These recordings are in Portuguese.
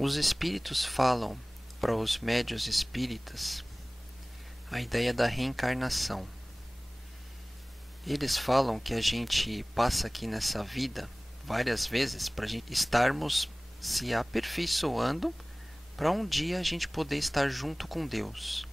Os espíritos falam para os médios espíritas a ideia da reencarnação. Eles falam que a gente passa aqui nessa vida várias vezes para estarmos se aperfeiçoando para um dia a gente poder estar junto com Deus,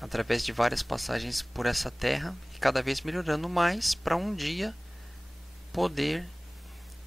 através de várias passagens por essa terra e cada vez melhorando mais para um dia poder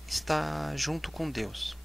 estar junto com Deus.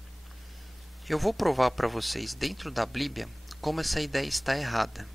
Eu vou provar para vocês dentro da Bíblia como essa ideia está errada.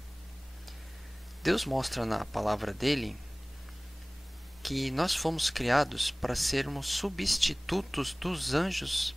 Deus mostra na palavra dele que nós fomos criados para sermos substitutos dos anjos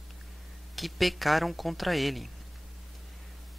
que pecaram contra ele.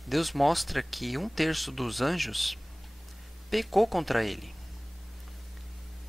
Deus mostra que um terço dos anjos pecou contra ele.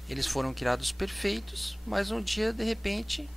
Eles foram criados perfeitos, mas um dia, de repente,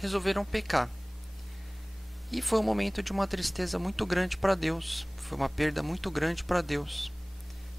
resolveram pecar. E foi um momento de uma tristeza muito grande para Deus. Foi uma perda muito grande para Deus.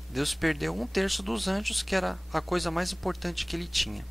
Deus perdeu um terço dos anjos, que era a coisa mais importante que ele tinha.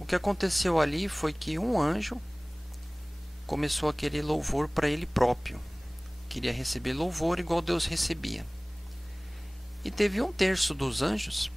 O que aconteceu ali foi que um anjo começou a querer louvor para ele próprio. Queria receber louvor igual Deus recebia. E teve um terço dos anjos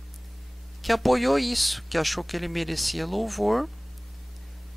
que apoiou isso, que achou que ele merecia louvor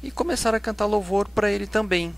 e começaram a cantar louvor para ele também.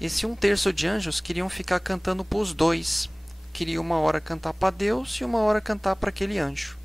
Esse um terço de anjos queriam ficar cantando para os dois. Queria uma hora cantar para Deus e uma hora cantar para aquele anjo.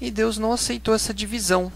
E Deus não aceitou essa divisão.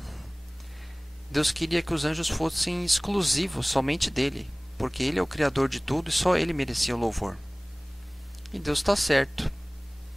Deus queria que os anjos fossem exclusivos somente dele, porque ele é o criador de tudo e só ele merecia o louvor. E Deus está certo.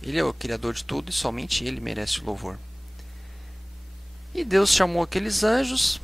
Ele é o criador de tudo e somente ele merece o louvor. E Deus chamou aqueles anjos,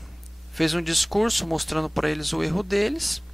fez um discurso mostrando para eles o erro deles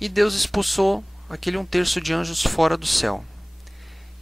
e Deus expulsou aquele um terço de anjos fora do céu.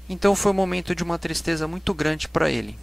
Então foi um momento de uma tristeza muito grande para ele.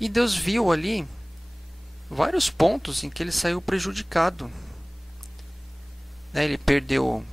E Deus viu ali vários pontos em que ele saiu prejudicado. Né, ele perdeu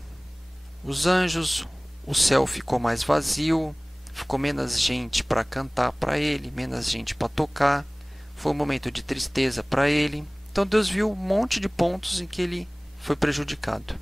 os anjos, o céu ficou mais vazio, ficou menos gente para cantar para ele, menos gente para tocar. Foi um momento de tristeza para ele. Então Deus viu um monte de pontos em que ele foi prejudicado.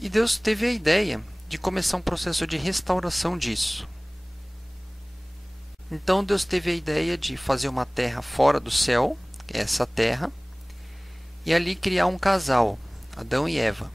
E Deus teve a ideia de começar um processo de restauração disso. Então Deus teve a ideia de fazer uma terra fora do céu, essa terra, e ali criar um casal, Adão e Eva.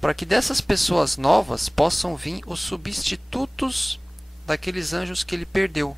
Para que dessas pessoas novas possam vir os substitutos daqueles anjos que ele perdeu.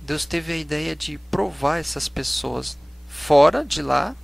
Deus teve a ideia de provar essas pessoas fora de lá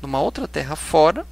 numa outra terra fora,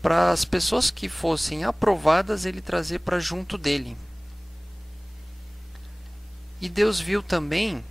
para as pessoas que fossem aprovadas ele trazer para junto dele. E Deus viu também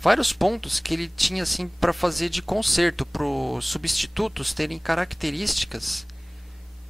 vários pontos que ele tinha assim para fazer de conserto para os substitutos terem características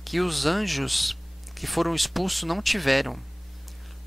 que os anjos que foram expulsos não tiveram.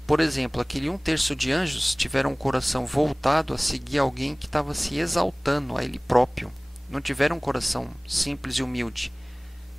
Por exemplo, aquele um terço de anjos tiveram o coração voltado a seguir alguém que estava se exaltando a ele próprio não tiveram um coração simples e humilde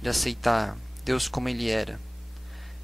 de aceitar Deus como ele era.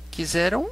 Quiseram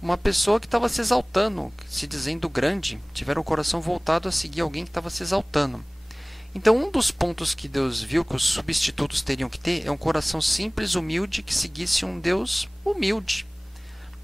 uma pessoa que estava se exaltando, se dizendo grande, tiveram o coração voltado a seguir alguém que estava se exaltando. Então, um dos pontos que Deus viu que os substitutos teriam que ter é um coração simples, humilde, que seguisse um Deus humilde.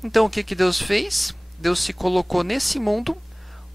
Então, o que, que Deus fez? Deus se colocou nesse mundo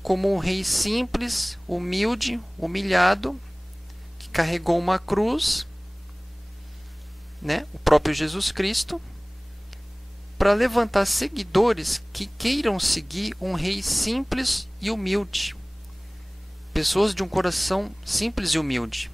como um rei simples, humilde, humilhado, carregou uma cruz, né, o próprio Jesus Cristo, para levantar seguidores que queiram seguir um rei simples e humilde. Pessoas de um coração simples e humilde.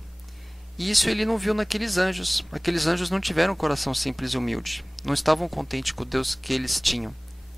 E isso ele não viu naqueles anjos. Aqueles anjos não tiveram um coração simples e humilde. Não estavam contentes com o Deus que eles tinham.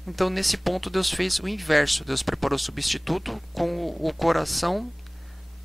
Então, nesse ponto, Deus fez o inverso. Deus preparou o substituto com o coração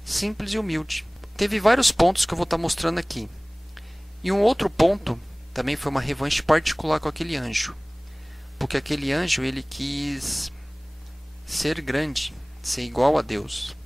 simples e humilde teve vários pontos que eu vou estar mostrando aqui. E um outro ponto também foi uma revanche particular com aquele anjo. Porque aquele anjo ele quis ser grande, ser igual a Deus.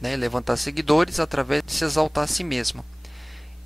Né? Levantar seguidores através de se exaltar a si mesmo.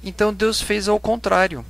Então Deus fez ao contrário.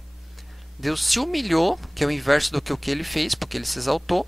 Deus se humilhou, que é o inverso do que o que ele fez, porque ele se exaltou.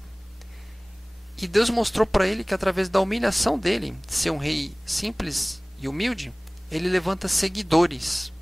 E Deus mostrou para ele que através da humilhação dele, ser um rei simples e humilde, ele levanta seguidores.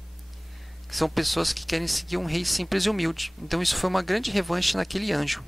são pessoas que querem seguir um rei simples e humilde. Então isso foi uma grande revanche naquele anjo.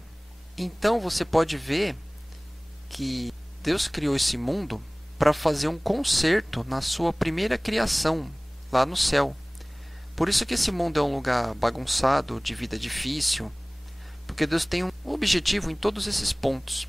Então você pode ver que Deus criou esse mundo para fazer um conserto na sua primeira criação, lá no céu. Por isso que esse mundo é um lugar bagunçado, de vida difícil, porque Deus tem um objetivo em todos esses pontos.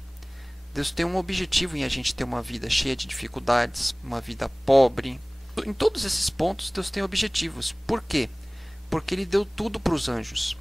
Deus tem um objetivo em a gente ter uma vida cheia de dificuldades, uma vida pobre. Em todos esses pontos, Deus tem objetivos. Por quê? Porque Ele deu tudo para os anjos.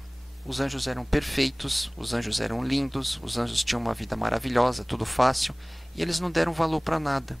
Os anjos eram perfeitos, os anjos eram lindos, os anjos tinham uma vida maravilhosa, tudo fácil, e eles não deram valor para nada.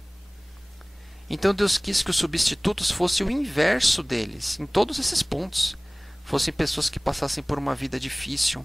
Então Deus quis que os substitutos fossem o inverso deles, em todos esses pontos. Fossem pessoas que passassem por uma vida difícil,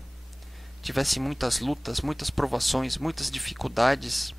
tivessem muitas lutas, muitas provações, muitas dificuldades,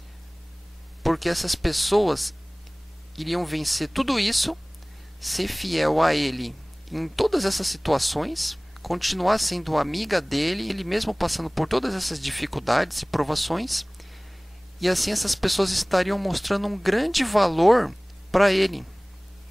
porque essas pessoas iriam vencer tudo isso, ser fiel a Ele em todas essas situações, continuar sendo amiga dele, ele mesmo passando por todas essas dificuldades e provações, e assim essas pessoas estariam mostrando um grande valor para ele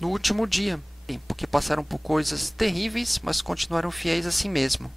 no último dia, porque passaram por coisas terríveis, mas continuaram fiéis a si mesmo.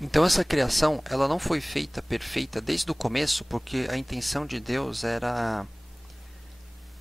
Então essa criação, ela não foi feita perfeita desde o começo, porque a intenção de Deus era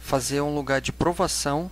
fazer um lugar de provação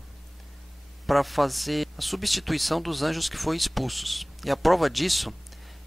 para fazer a substituição dos anjos que foram expulsos. E a prova disso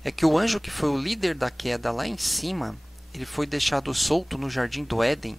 é que o anjo que foi o líder da queda lá em cima, ele foi deixado solto no jardim do Éden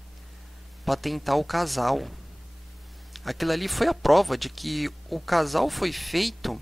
para tentar o casal. Aquilo ali foi a prova de que o casal foi feito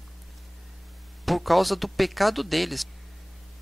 por causa do pecado deles.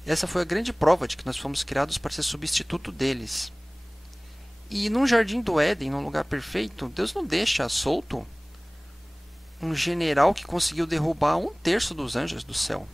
Essa foi a grande prova de que nós fomos criados para ser substituto deles. E num jardim do Éden, num lugar perfeito, Deus não deixa solto um general que conseguiu derrubar um terço dos anjos do céu.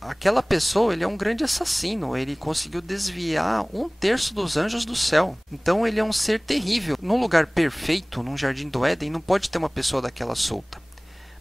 Aquela pessoa, ele é um grande assassino, ele conseguiu desviar um terço dos anjos do céu. Então ele é um ser terrível. Num lugar perfeito, num jardim do Éden, não pode ter uma pessoa daquela solta.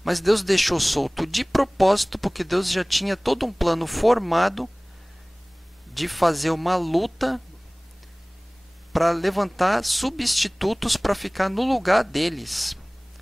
Mas Deus deixou solto de propósito, porque Deus já tinha todo um plano formado de fazer uma luta para levantar substitutos para ficar no lugar deles.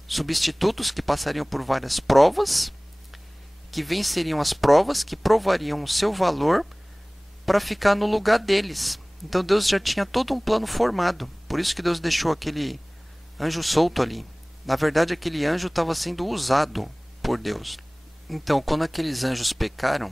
Substitutos que passariam por várias provas, que venceriam as provas, que provariam o seu valor para ficar no lugar deles. Então Deus já tinha todo um plano formado. Por isso que Deus deixou aquele anjo solto ali. Na verdade, aquele anjo estava sendo usado por Deus. Então, quando aqueles anjos pecaram,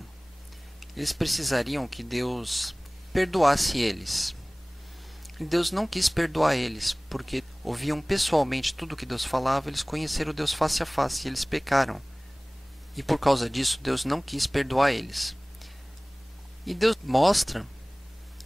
eles precisariam que Deus perdoasse eles. E Deus não quis perdoar eles, porque ouviam pessoalmente tudo que Deus falava, eles conheceram Deus face a face e eles pecaram. E por causa disso, Deus não quis perdoar eles. E Deus mostra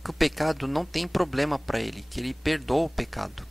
que o pecado não tem problema para ele, que ele perdoa o pecado.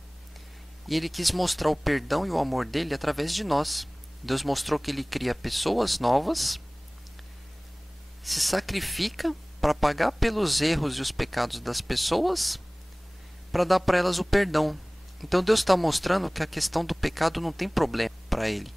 E ele quis mostrar o perdão e o amor dele através de nós. Deus mostrou que ele cria pessoas novas, se sacrifica para pagar pelos erros e os pecados das pessoas, para dar para elas o perdão. Então Deus está mostrando que a questão do pecado não tem problema para ele.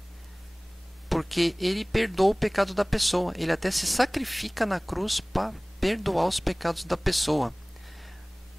Porque ele perdoa o pecado da pessoa. Ele até se sacrifica na cruz para perdoar os pecados da pessoa.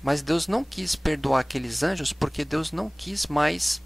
Mas Deus não quis perdoar aqueles anjos porque Deus não quis mais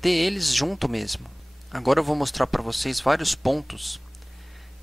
ter eles junto mesmo. Agora eu vou mostrar para vocês vários pontos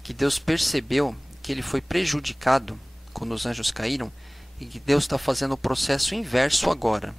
que Deus percebeu que ele foi prejudicado quando os anjos caíram e que Deus está fazendo o processo inverso agora.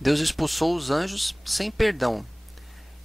Deus expulsou os anjos sem perdão.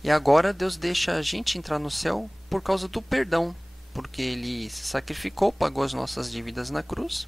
E agora Deus deixa a gente entrar no céu por causa do perdão, porque ele se sacrificou, pagou as nossas dívidas na cruz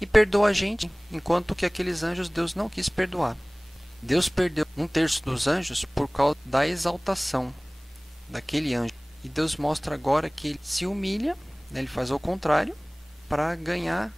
e perdoa a gente, enquanto que aqueles anjos Deus não quis perdoar. Deus perdeu um terço dos anjos por causa da exaltação daquele anjo. E Deus mostra agora que ele se humilha, né, ele faz o contrário, para ganhar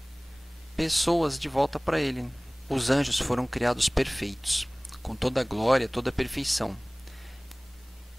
pessoas de volta para ele. Os anjos foram criados perfeitos, com toda a glória, toda a perfeição.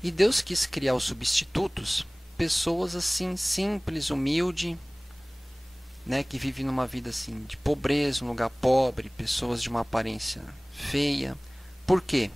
E Deus quis criar os substitutos, pessoas assim simples, humildes, né, que vivem numa vida assim de pobreza, um lugar pobre, pessoas de uma aparência feia. Por quê?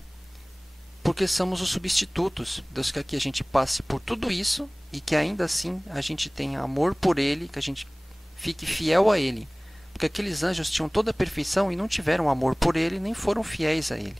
Porque somos os substitutos. Deus quer que a gente passe por tudo isso e que ainda assim a gente tenha amor por Ele, que a gente fique fiel a Ele. Porque aqueles anjos tinham toda a perfeição e não tiveram amor por Ele, nem foram fiéis a Ele.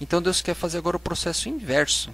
Então Deus quer fazer agora o processo inverso.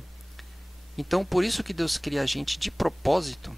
Então, por isso que Deus cria a gente de propósito,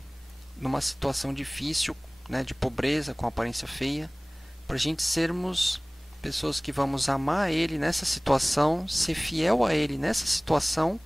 numa situação difícil, né, de pobreza, com aparência feia, para a gente sermos pessoas que vamos amar Ele nessa situação, ser fiel a Ele nessa situação,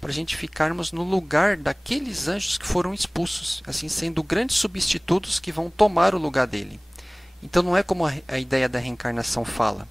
para a gente ficarmos no lugar daqueles anjos que foram expulsos, assim sendo grandes substitutos que vão tomar o lugar dele. Então não é como a, a ideia da reencarnação fala,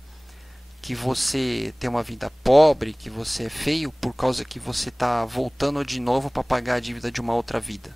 que você tem uma vida pobre, que você é feio por causa que você está voltando de novo para pagar a dívida de uma outra vida.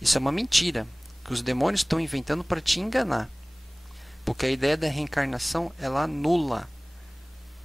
Isso é uma mentira que os demônios estão inventando para te enganar. Porque a ideia da reencarnação ela anula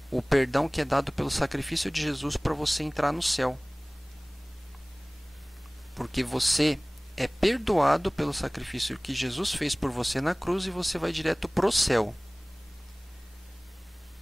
o perdão que é dado pelo sacrifício de Jesus para você entrar no céu. Porque você é perdoado pelo sacrifício que Jesus fez por você na cruz e você vai direto para o céu.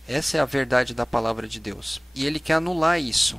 Essa é a verdade da palavra de Deus. E ele quer anular isso.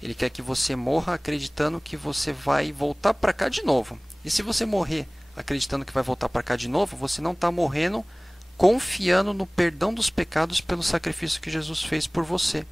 Ele quer que você morra acreditando que você vai voltar para cá de novo. E se você morrer acreditando que vai voltar para cá de novo, você não está morrendo confiando no perdão dos pecados pelo sacrifício que Jesus fez por você.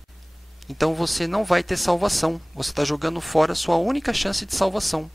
Então você não vai ter salvação. Você está jogando fora a sua única chance de salvação.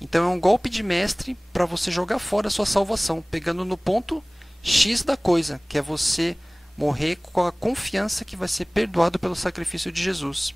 Então é um golpe de mestre para você jogar fora a sua salvação, pegando no ponto X da coisa, que é você morrer com a confiança que vai ser perdoado pelo sacrifício de Jesus.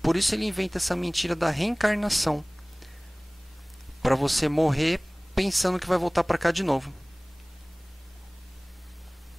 Por isso ele inventa essa mentira da reencarnação, para você morrer pensando que vai voltar para cá de novo.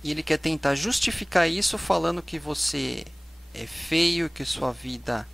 E ele quer tentar justificar isso falando que você é feio, que sua vida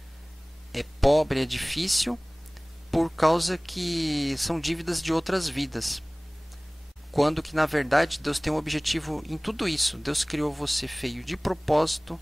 é pobre, é difícil, por causa que são dívidas de outras vidas. Quando que na verdade Deus tem um objetivo em tudo isso. Deus criou você feio de propósito.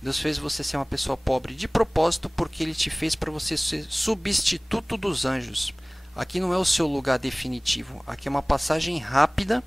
Deus fez você ser uma pessoa pobre de propósito porque ele te fez para você ser substituto dos anjos. Aqui não é o seu lugar definitivo. Aqui é uma passagem rápida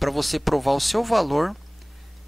para você provar o seu valor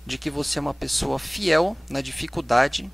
de que você é uma pessoa fiel na dificuldade,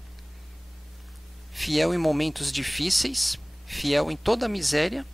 fiel em momentos difíceis, fiel em toda a miséria,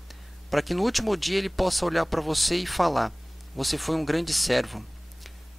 para que no último dia ele possa olhar para você e falar: Você foi um grande servo,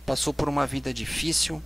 passou por uma vida difícil,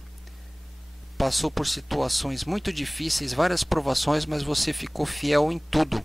passou por situações muito difíceis, várias provações, mas você ficou fiel em tudo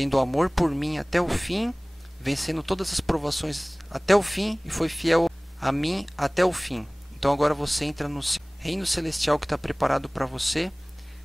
tendo amor por mim até o fim, vencendo todas as provações até o fim e foi fiel a mim até o fim. Então agora você entra no reino celestial que está preparado para você,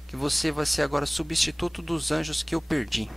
que você vai ser agora substituto dos anjos que eu perdi.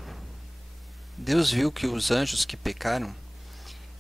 Deus viu que os anjos que pecaram,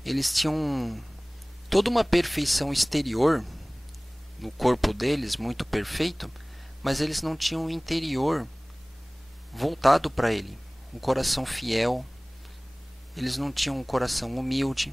eles tinham toda uma perfeição exterior no corpo deles, muito perfeito, mas eles não tinham o interior voltado para ele um coração fiel, eles não tinham um coração humilde.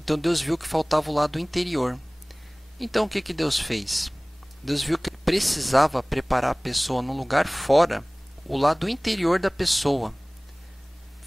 Então Deus viu que faltava o lado interior. Então o que, que Deus fez? Deus viu que precisava preparar a pessoa no lugar fora, o lado interior da pessoa.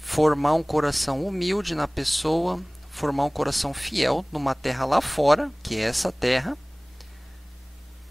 Formar um coração humilde na pessoa, formar um coração fiel numa terra lá fora, que é essa terra,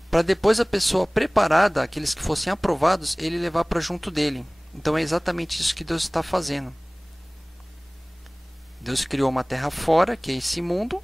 para depois a pessoa preparada, aqueles que fossem aprovados, ele levar para junto dele. Então é exatamente isso que Deus está fazendo. Deus criou uma terra fora, que é esse mundo,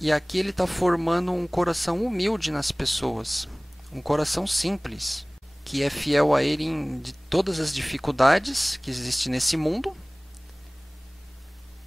e aqui ele está formando um coração humilde nas pessoas, um coração simples, que é fiel a ele em todas as dificuldades que existem nesse mundo,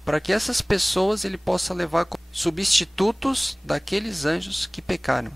para que essas pessoas ele possa levar como substitutos daqueles anjos que pecaram.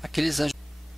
Aqueles anjos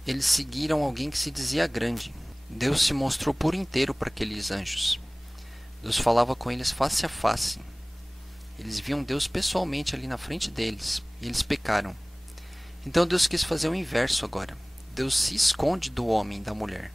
eles seguiram alguém que se dizia grande. Deus se mostrou por inteiro para aqueles anjos. Deus falava com eles face a face. Eles viam Deus pessoalmente ali na frente deles. E eles pecaram. Então Deus quis fazer o inverso agora. Deus se esconde do homem e da mulher.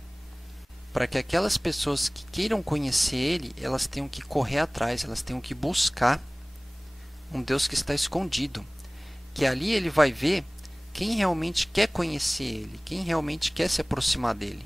Para que aquelas pessoas que queiram conhecer Ele, elas tenham que correr atrás, elas tenham que buscar um Deus que está escondido. Que ali ele vai ver quem realmente quer conhecer ele, quem realmente quer se aproximar dele.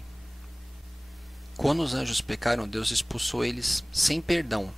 Quando os anjos pecaram, Deus expulsou eles sem perdão.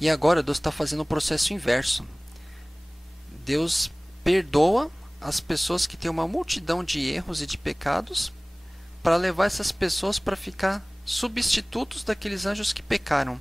E agora Deus está fazendo o processo inverso. Deus perdoa as pessoas que têm uma multidão de erros e de pecados para levar essas pessoas para ficar substitutos daqueles anjos que pecaram.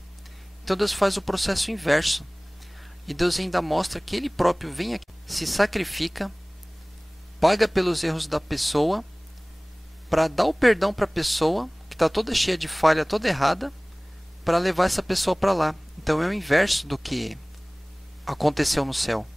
Então Deus faz o processo inverso. E Deus ainda mostra que Ele próprio vem aqui, se sacrifica, paga pelos erros da pessoa, para dar o perdão para a pessoa que está toda cheia de falha, toda errada, para levar essa pessoa para lá. Então é o inverso do que aconteceu no céu.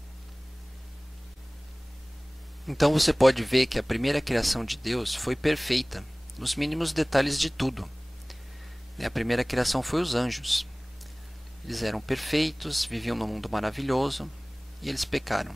Então você pode ver que a primeira criação de Deus foi perfeita, nos mínimos detalhes de tudo. A primeira criação foi os anjos. Eles eram perfeitos, viviam num mundo maravilhoso e eles pecaram.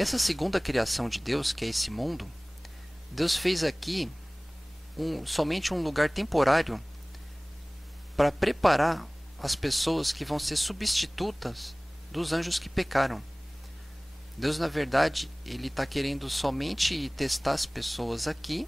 Essa segunda criação de Deus, que é esse mundo, Deus fez aqui um, somente um lugar temporário para preparar as pessoas que vão ser substitutas dos anjos que pecaram. Deus, na verdade, ele está querendo somente testar as pessoas aqui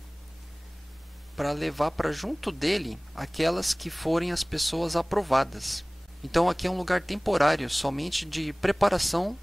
para levar para junto dele aquelas que forem as pessoas aprovadas. Então aqui é um lugar temporário, somente de preparação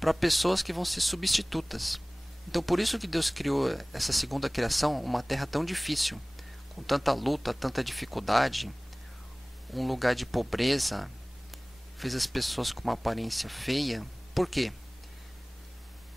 para pessoas que vão ser substitutas. Então por isso que Deus criou essa segunda criação, uma terra tão difícil, com tanta luta, tanta dificuldade, um lugar de pobreza, fez as pessoas com uma aparência feia. Por quê?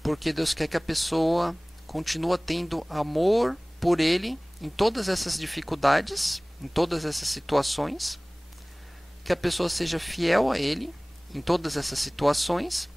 porque Deus quer que a pessoa continue tendo amor por Ele em todas essas dificuldades, em todas essas situações, que a pessoa seja fiel a Ele em todas essas situações,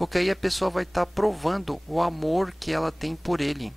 porque aí a pessoa vai estar tá provando o amor que ela tem por Ele.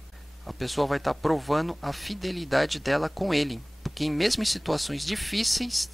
A pessoa vai estar tá provando a fidelidade dela com Ele, porque mesmo em situações difíceis,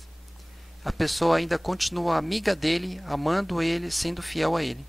a pessoa ainda continua amiga dele, amando Ele, sendo fiel a Ele.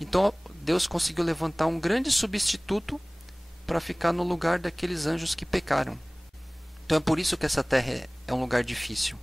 Então Deus conseguiu levantar um grande substituto para ficar no lugar daqueles anjos que pecaram. Então é por isso que essa terra é um lugar difícil.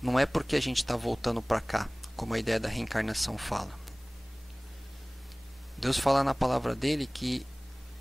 Não é porque a gente está voltando para cá, como a ideia da reencarnação fala. Deus fala na palavra dele que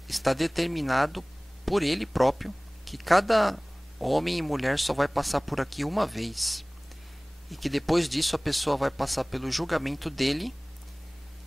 está determinado por ele próprio que cada homem e mulher só vai passar por aqui uma vez. E que depois disso a pessoa vai passar pelo julgamento dele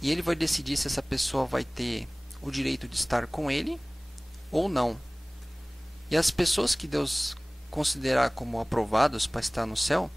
e ele vai decidir se essa pessoa vai ter o direito de estar com ele ou não. E as pessoas que Deus considerar como aprovados para estar no céu,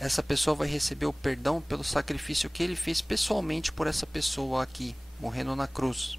essa pessoa vai receber o perdão pelo sacrifício que ele fez pessoalmente por essa pessoa aqui, morrendo na cruz.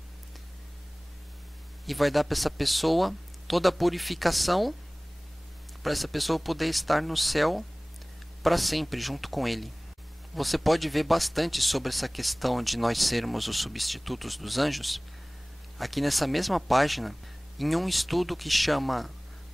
E vai dar para essa pessoa toda a purificação para essa pessoa poder estar no céu para sempre junto com ele você pode ver bastante sobre essa questão de nós sermos os substitutos dos anjos aqui nessa mesma página em um estudo que chama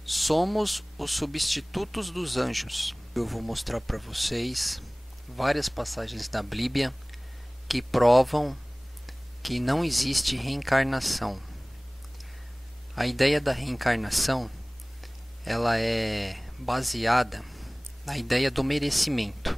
Somos os substitutos dos anjos. Eu vou mostrar para vocês várias passagens da Bíblia que provam que não existe reencarnação. A ideia da reencarnação ela é baseada na ideia do merecimento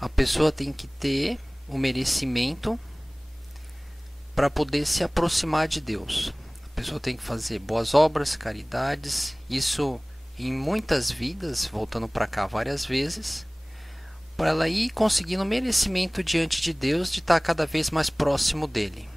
a pessoa tem que ter o merecimento para poder se aproximar de Deus. A pessoa tem que fazer boas obras, caridades, isso em muitas vidas, voltando para cá várias vezes, para ela ir conseguindo merecimento diante de Deus de estar cada vez mais próximo dele.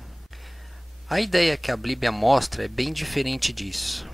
A ideia que a Bíblia mostra é bem diferente disso.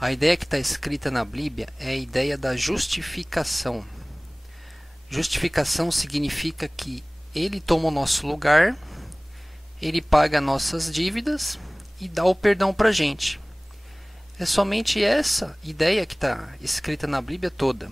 A ideia que está escrita na Bíblia é a ideia da justificação. Justificação significa que ele toma o nosso lugar, ele paga nossas dívidas e dá o perdão para a gente. É somente essa ideia que está escrita na Bíblia toda.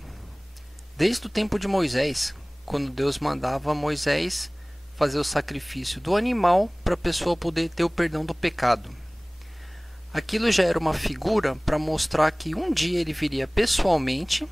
Desde o tempo de Moisés, quando Deus mandava Moisés fazer o sacrifício do animal para a pessoa poder ter o perdão do pecado. Aquilo já era uma figura para mostrar que um dia ele viria pessoalmente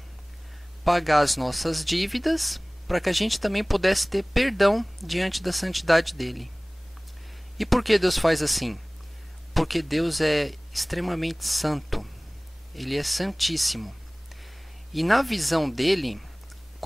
pagar as nossas dívidas, para que a gente também pudesse ter perdão diante da santidade dele. E por que Deus faz assim? Porque Deus é extremamente santo. Ele é santíssimo. E na visão dele,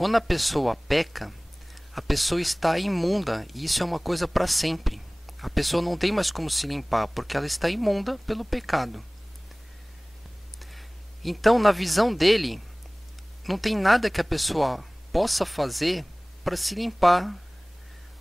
quando a pessoa peca, a pessoa está imunda, e isso é uma coisa para sempre. A pessoa não tem mais como se limpar, porque ela está imunda pelo pecado. Então, na visão dele, não tem nada que a pessoa possa fazer para se limpar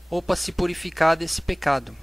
ou para se purificar desse pecado.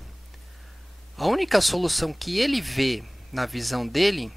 A única solução que ele vê na visão dele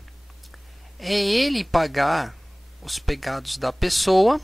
é ele pagar os pecados da pessoa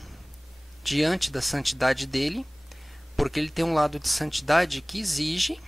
diante da santidade dele, porque ele tem um lado de santidade que exige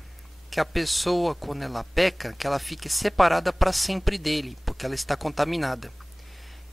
que a pessoa, quando ela peca, que ela fique separada para sempre dele, porque ela está contaminada.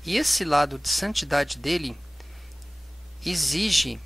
E esse lado de santidade dele exige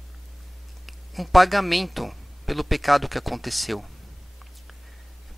um pagamento pelo pecado que aconteceu.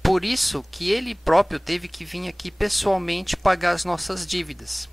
Por isso que ele próprio teve que vir aqui pessoalmente pagar as nossas dívidas.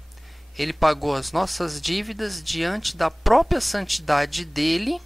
Ele pagou as nossas dívidas diante da própria santidade dele,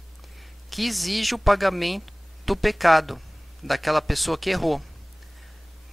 que exige o pagamento do pecado daquela pessoa que errou.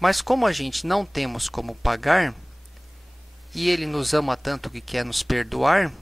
Mas como a gente não temos como pagar, e ele nos ama tanto que quer nos perdoar,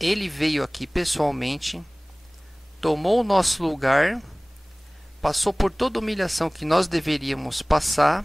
ele veio aqui pessoalmente, tomou o nosso lugar, passou por toda a humilhação que nós deveríamos passar,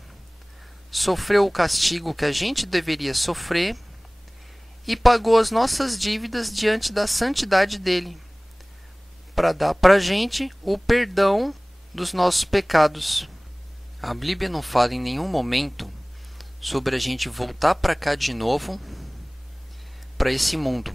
sofreu o castigo que a gente deveria sofrer e pagou as nossas dívidas diante da santidade dele, para dar para a gente o perdão dos nossos pecados. A Bíblia não fala em nenhum momento sobre a gente voltar para cá de novo, para esse mundo.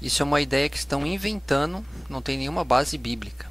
Isso é uma ideia que estão inventando, não tem nenhuma base bíblica.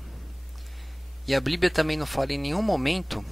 E a Bíblia também não fala em nenhum momento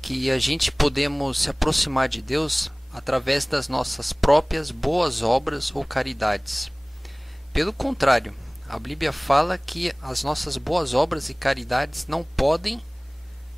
que a gente podemos se aproximar de Deus através das nossas próprias boas obras ou caridades. Pelo contrário, a Bíblia fala que as nossas boas obras e caridades não podem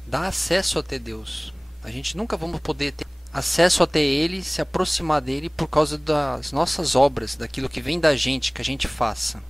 dar acesso até Deus. A gente nunca vamos poder ter acesso até Ele, se aproximar dele por causa das nossas obras, daquilo que vem da gente, que a gente faça.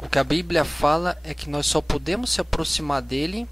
O que a Bíblia fala é que nós só podemos se aproximar dele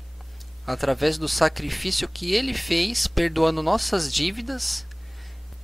através do sacrifício que ele fez, perdoando nossas dívidas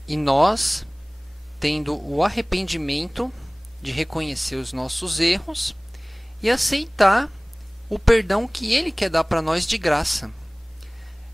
e nós tendo o arrependimento de reconhecer os nossos erros e aceitar o perdão que ele quer dar para nós de graça.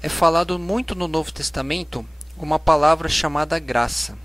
É falado muito no Novo Testamento uma palavra chamada graça.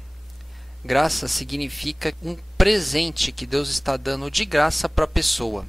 Graça significa um presente que Deus está dando de graça para a pessoa.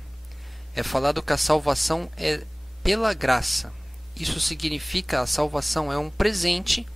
É falado que a salvação é pela graça. Isso significa a salvação é um presente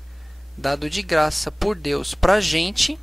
dado de graça por Deus para a gente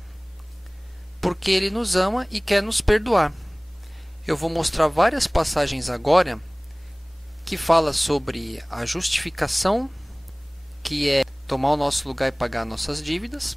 porque ele nos ama e quer nos perdoar. Eu vou mostrar várias passagens agora que fala sobre a justificação, que é tomar o nosso lugar e pagar nossas dívidas,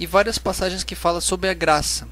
e várias passagens que fala sobre a graça,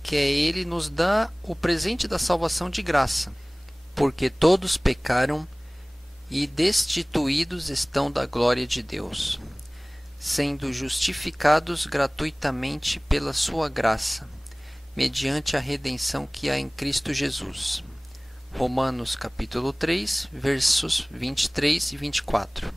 que é ele nos dá o presente da salvação de graça, porque todos pecaram e destituídos estão da glória de Deus sendo justificados gratuitamente pela sua graça, mediante a redenção que há em Cristo Jesus. Romanos capítulo 3, versos 23 e 24.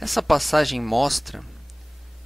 Essa passagem mostra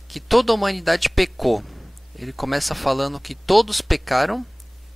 que toda a humanidade pecou. Ele começa falando que todos pecaram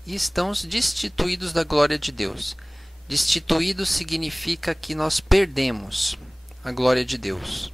e estão destituídos da glória de Deus. Destituídos significa que nós perdemos a glória de Deus.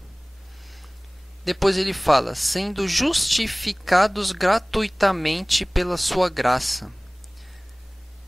Depois ele fala: sendo justificados gratuitamente pela sua graça.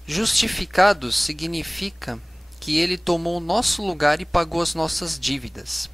Justificados significa que ele tomou o nosso lugar e pagou as nossas dívidas.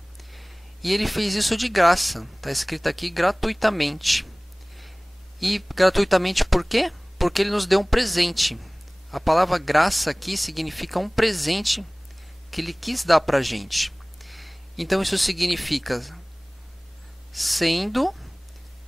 E ele fez isso de graça, está escrito aqui gratuitamente. E gratuitamente por quê? Porque ele nos deu um presente. A palavra graça aqui significa um presente que ele quis dar para a gente. Então isso significa sendo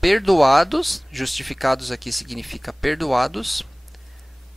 perdoados, justificados aqui significa perdoados,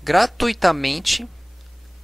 gratuitamente,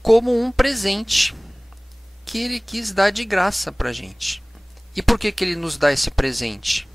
como um presente que ele quis dar de graça para a gente. E por que, que ele nos dá esse presente?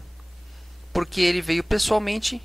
Porque ele veio pessoalmente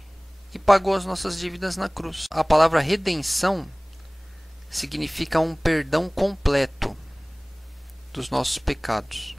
e pagou as nossas dívidas na cruz. A palavra redenção significa um perdão completo dos nossos pecados.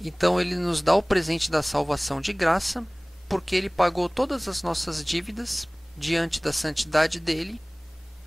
Então ele nos dá o presente da salvação de graça, porque ele pagou todas as nossas dívidas diante da santidade dele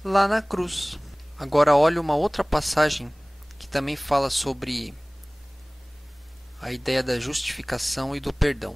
lá na cruz. Agora olha uma outra passagem que também fala sobre a ideia da justificação e do perdão.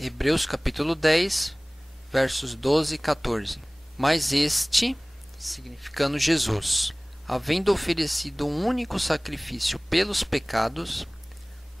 Hebreus capítulo 10, versos 12 e 14. Mas este, significando Jesus, havendo oferecido um único sacrifício pelos pecados,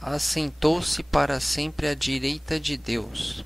assentou-se para sempre à direita de Deus,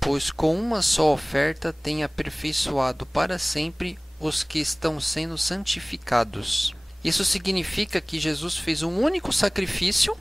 pois com uma só oferta tem aperfeiçoado para sempre os que estão sendo santificados. Isso significa que Jesus fez um único sacrifício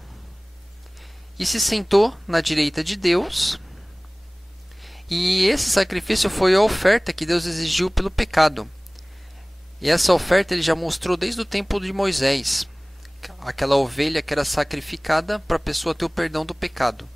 e se sentou na direita de Deus. E esse sacrifício foi a oferta que Deus exigiu pelo pecado. E essa oferta ele já mostrou desde o tempo de Moisés. Aquela ovelha que era sacrificada para a pessoa ter o perdão do pecado.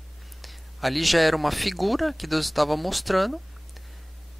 Ali já era uma figura que Deus estava mostrando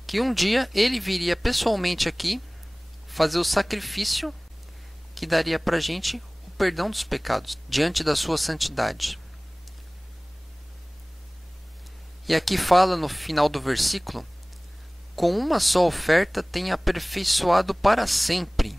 que um dia ele viria pessoalmente aqui fazer o sacrifício que daria para a gente o perdão dos pecados diante da sua santidade. E aqui fala no final do versículo com uma só oferta tem aperfeiçoado para sempre.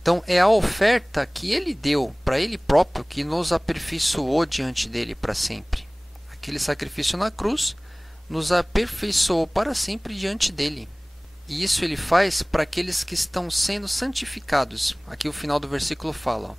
Então é a oferta que ele deu para ele próprio que nos aperfeiçoou diante dele para sempre. Aquele sacrifício na cruz nos aperfeiçoou para sempre diante dele. E isso ele faz para aqueles que estão sendo santificados. Aqui o final do versículo fala: ó,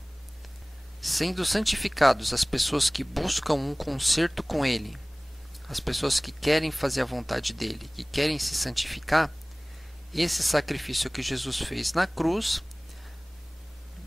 sendo santificados as pessoas que buscam um conserto com ele, as pessoas que querem fazer a vontade dele, que querem se santificar, esse sacrifício que Jesus fez na cruz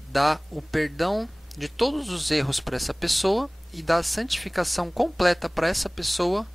dá o perdão de todos os erros para essa pessoa e dá a santificação completa para essa pessoa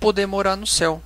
poder morar no céu.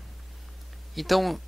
Então,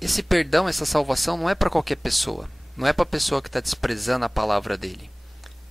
esse perdão, essa salvação não é para qualquer pessoa. Não é para a pessoa que está desprezando a palavra dele.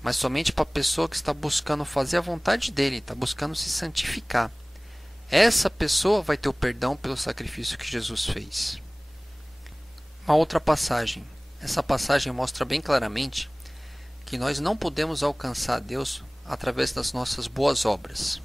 Mas somente para a pessoa que está buscando fazer a vontade dele, está buscando se santificar. Essa pessoa vai ter o perdão pelo sacrifício que Jesus fez. Uma outra passagem. Essa passagem mostra bem claramente que nós não podemos alcançar Deus através das nossas boas obras,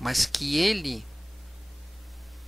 mas que Ele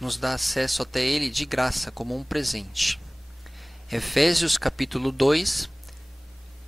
nos dá acesso até Ele de graça como um presente. Efésios capítulo 2,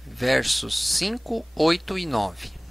versos 5, 8 e 9.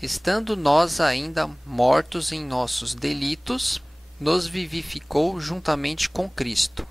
Estando nós ainda mortos em nossos delitos, nos vivificou juntamente com Cristo.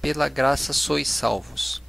Pela graça sois salvos.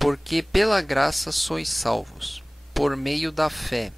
Porque pela graça sois salvos, por meio da fé.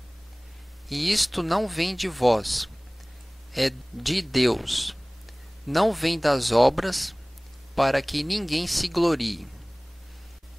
E isto não vem de vós, é de Deus. Não vem das obras, para que ninguém se glorie.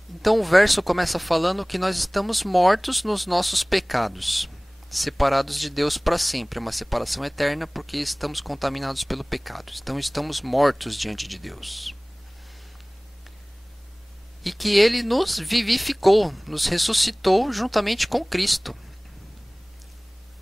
Então o verso começa falando que nós estamos mortos nos nossos pecados separados de Deus para sempre, é uma separação eterna porque estamos contaminados pelo pecado. Então estamos mortos diante de Deus. E que ele nos vivificou, nos ressuscitou juntamente com Cristo.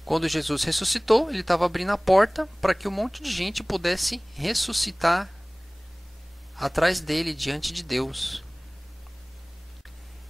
Quando Jesus ressuscitou, ele estava abrindo a porta para que um monte de gente pudesse ressuscitar atrás dele, diante de Deus.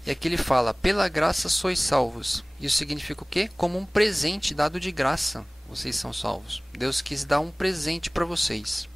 E aqui ele fala: pela graça sois salvos. Isso significa o quê? Como um presente dado de graça, vocês são salvos. Deus quis dar um presente para vocês.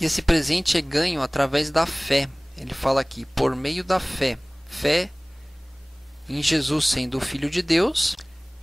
E esse presente é ganho através da fé. Ele fala aqui, por meio da fé. Fé em Jesus sendo o Filho de Deus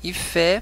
e fé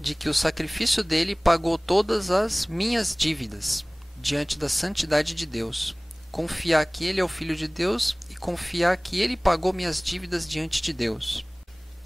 de que o sacrifício dele pagou todas as minhas dívidas diante da santidade de Deus confiar que Ele é o Filho de Deus e confiar que Ele pagou minhas dívidas diante de Deus.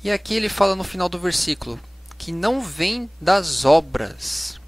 E aqui ele fala no final do versículo que não vem das obras.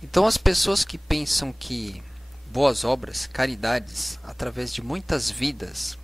Então as pessoas que pensam que boas obras, caridades, através de muitas vidas,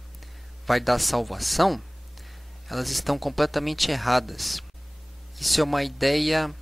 vai dar salvação, elas estão completamente erradas. Isso é uma ideia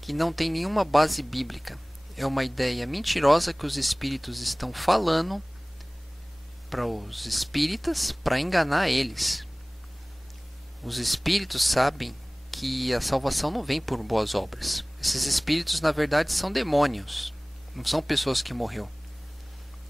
que não tem nenhuma base bíblica é uma ideia mentirosa que os espíritos estão falando para os espíritas para enganar eles. Os espíritos sabem que a salvação não vem por boas obras. Esses espíritos, na verdade, são demônios, não são pessoas que morreram.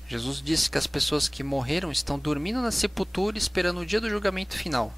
Jesus disse que as pessoas que morreram estão dormindo na sepultura esperando o dia do julgamento final.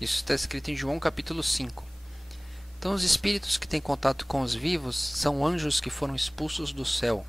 Isso está escrito em João capítulo 5. Então, os espíritos que têm contato com os vivos são anjos que foram expulsos do céu.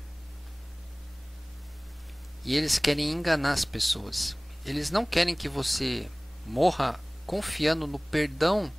E eles querem enganar as pessoas. Eles não querem que você morra confiando no perdão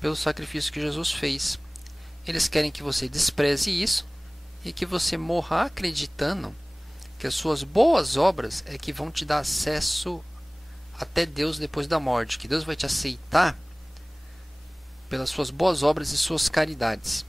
pelo sacrifício que Jesus fez. Eles querem que você despreze isso e que você morra acreditando que as suas boas obras é que vão te dar acesso até Deus depois da morte, que Deus vai te aceitar pelas suas boas obras e suas caridades.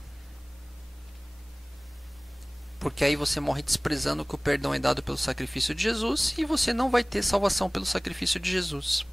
porque aí você morre desprezando que o perdão é dado pelo sacrifício de Jesus e você não vai ter salvação pelo sacrifício de Jesus.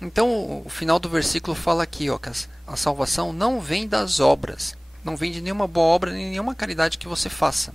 Então, o final do versículo fala aqui, ó, que a salvação não vem das obras, não vem de nenhuma boa obra, nem nenhuma caridade que você faça.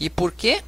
E por quê?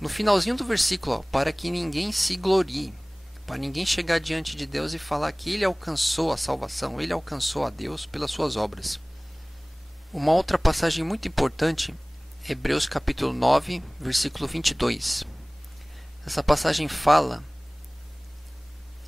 No finalzinho do versículo, ó, para que ninguém se glorie, para ninguém chegar diante de Deus e falar que ele alcançou a salvação, ele alcançou a Deus pelas suas obras. Uma outra passagem muito importante Hebreus capítulo 9, versículo 22. Essa passagem fala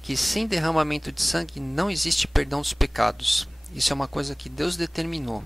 que sem derramamento de sangue não existe perdão dos pecados. Isso é uma coisa que Deus determinou.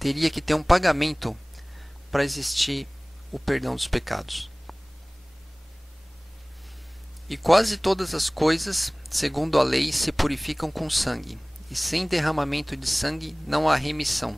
Teria que ter um pagamento para existir o perdão dos pecados. E quase todas as coisas, segundo a lei, se purificam com sangue, e sem derramamento de sangue não há remissão.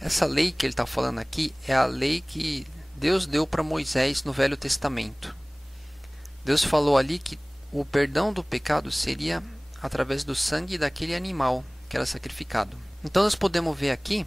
Essa lei que ele está falando aqui é a lei que Deus deu para Moisés no Velho Testamento. Deus falou ali que o perdão do pecado seria através do sangue daquele animal que era sacrificado. Então nós podemos ver aqui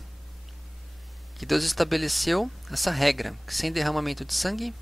que Deus estabeleceu essa regra, que sem derramamento de sangue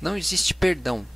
não existe perdão.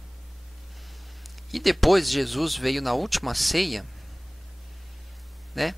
E depois Jesus veio na última ceia, né?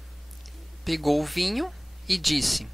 Pegou o vinho e disse: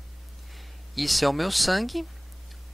isso é o meu sangue,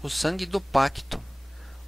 o sangue do pacto,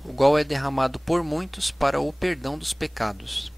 o qual é derramado por muitos para o perdão dos pecados.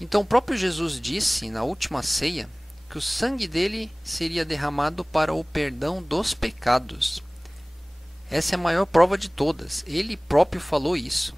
Então o próprio Jesus disse na última ceia que o sangue dele seria derramado para o perdão dos pecados. Essa é a maior prova de todas. Ele próprio falou isso.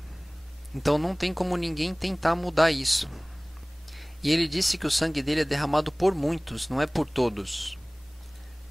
Então não tem como ninguém tentar mudar isso. E ele disse que o sangue dele é derramado por muitos, não é por todos.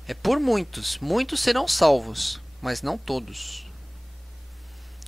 É por muitos. Muitos serão salvos, mas não todos.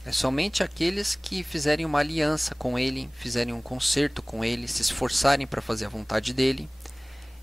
É somente aqueles que fizerem uma aliança com Ele, fizerem um concerto com Ele, se esforçarem para fazer a vontade dele.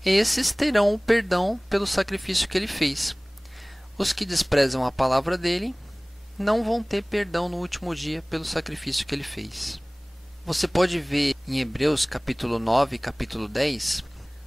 Esses terão o perdão pelo sacrifício que ele fez. Os que desprezam a palavra dele não vão ter perdão no último dia pelo sacrifício que ele fez. Você pode ver em Hebreus capítulo 9 capítulo 10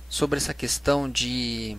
sobre essa questão de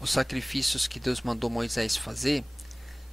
os sacrifícios que Deus mandou Moisés fazer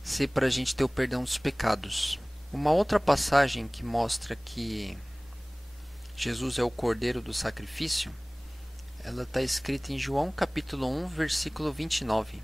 ser para a gente ter o perdão dos pecados. Uma outra passagem que mostra que Jesus é o cordeiro do sacrifício, ela está escrita em João capítulo 1, versículo 29.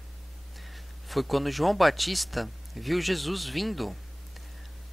Foi quando João Batista viu Jesus vindo.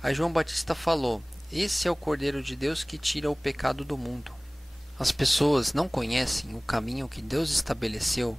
Aí João Batista falou: Esse é o cordeiro de Deus que tira o pecado do mundo. As pessoas não conhecem o caminho que Deus estabeleceu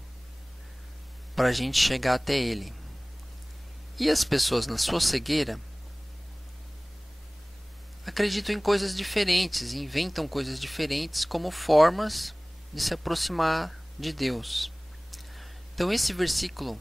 para a gente chegar até ele. E as pessoas, na sua cegueira, acreditam em coisas diferentes, inventam coisas diferentes como formas de se aproximar de Deus. Então, esse versículo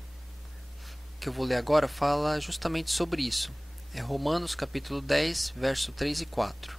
que eu vou ler agora fala justamente sobre isso. É Romanos capítulo 10, verso 3 e 4.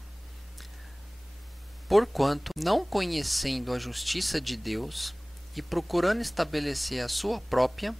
Porquanto, não conhecendo a justiça de Deus, e procurando estabelecer a sua própria,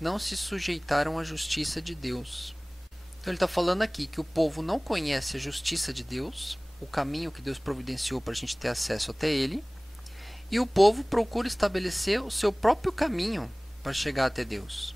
não se sujeitaram à justiça de Deus. Então ele está falando aqui que o povo não conhece a justiça de Deus, o caminho que Deus providenciou para a gente ter acesso até ele, e o povo procura estabelecer o seu próprio caminho para chegar até Deus.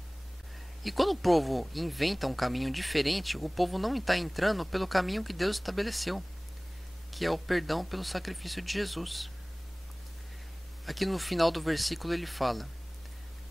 E quando o povo inventa um caminho diferente, o povo não está entrando pelo caminho que Deus estabeleceu, que é o perdão pelo sacrifício de Jesus. Aqui no final do versículo ele fala: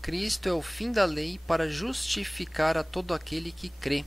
Cristo é o fim da lei para justificar a todo aquele que crê.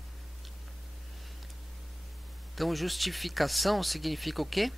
Então, justificação significa o quê?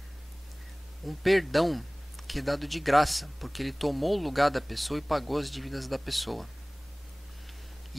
Um perdão que é dado de graça, porque ele tomou o lugar da pessoa e pagou as dívidas da pessoa.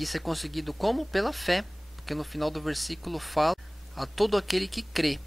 Isso é conseguido como? Pela fé, porque no final do versículo fala a todo aquele que crê.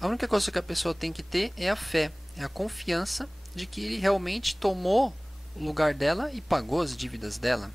A única coisa que a pessoa tem que ter é a fé, é a confiança de que ele realmente tomou o lugar dela e pagou as dívidas dela.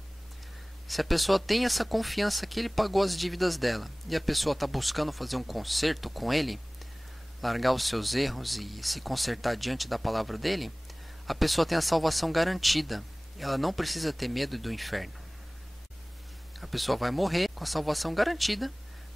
Se a pessoa tem essa confiança que ele pagou as dívidas dela e a pessoa está buscando fazer um conserto com ele, largar os seus erros e se consertar diante da palavra dele, a pessoa tem a salvação garantida. Ela não precisa ter medo do inferno. A pessoa vai morrer com a salvação garantida,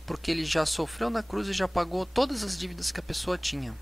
porque ele já sofreu na cruz e já pagou todas as dívidas que a pessoa tinha.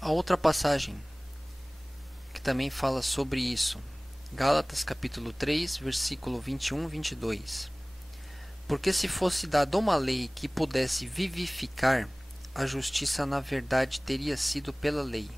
A outra passagem também fala sobre isso. Gálatas capítulo 3, versículo 21 22. Porque se fosse dada uma lei que pudesse vivificar, a justiça na verdade teria sido pela lei.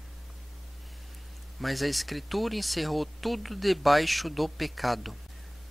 Mas a Escritura encerrou tudo debaixo do pecado,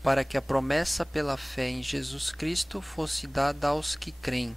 para que a promessa pela fé em Jesus Cristo fosse dada aos que creem.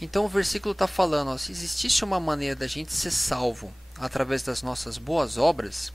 Então o versículo está falando: ó, se existisse uma maneira da gente ser salvo através das nossas boas obras,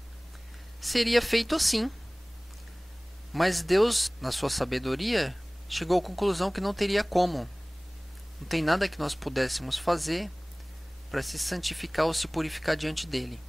seria feito assim. Mas Deus, na sua sabedoria, chegou à conclusão que não teria como. Não tem nada que nós pudéssemos fazer para se santificar ou se purificar diante dele.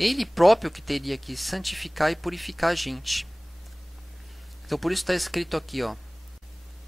Ele próprio que teria que santificar e purificar a gente. Então por isso está escrito aqui, ó.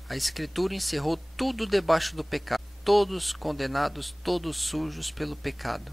A escritura encerrou tudo debaixo do pecado, todos condenados, todos sujos pelo pecado.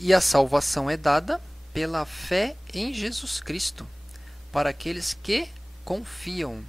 E a salvação é dada pela fé em Jesus Cristo, para aqueles que confiam.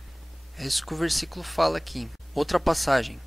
É isso que o versículo fala aqui. Outra passagem.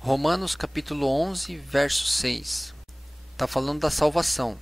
Romanos capítulo 11, verso 6. Está falando da salvação.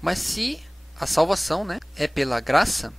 Mas se a salvação né, é pela graça,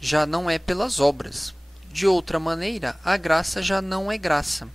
já não é pelas obras. De outra maneira, a graça já não é graça.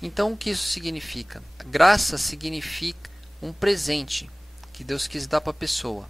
Então, o que isso significa? Graça significa um presente que Deus quis dar para a pessoa.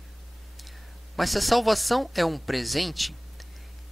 Mas se a salvação é um presente,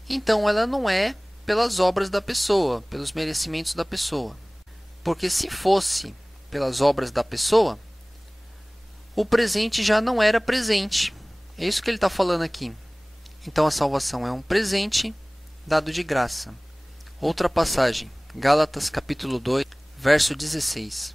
então ela não é pelas obras da pessoa, pelos merecimentos da pessoa. Porque se fosse pelas obras da pessoa, o presente já não era presente. É isso que ele está falando aqui. Então a salvação é um presente dado de graça. Outra passagem, Gálatas capítulo 2, verso 16.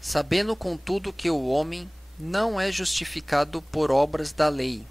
Sabendo contudo que o homem não é justificado por obras da lei,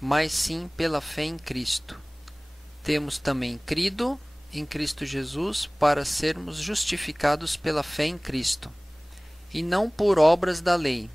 mas sim pela fé em Cristo. Temos também crido em Cristo Jesus para sermos justificados pela fé em Cristo, e não por obras da lei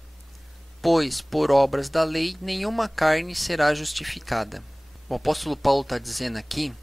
pois por obras da lei nenhuma carne será justificada. O apóstolo Paulo está dizendo aqui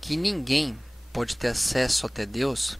que ninguém pode ter acesso até Deus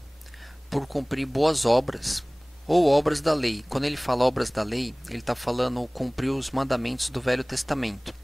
por cumprir boas obras ou obras da lei. Quando ele fala obras da lei, ele está falando cumprir os mandamentos do Velho Testamento,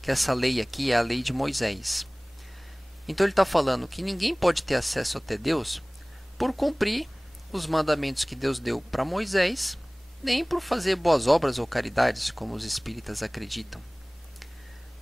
que essa lei aqui é a lei de Moisés. Então ele está falando que ninguém pode ter acesso até Deus por cumprir os mandamentos que Deus deu para Moisés nem por fazer boas obras ou caridades, como os espíritas acreditam,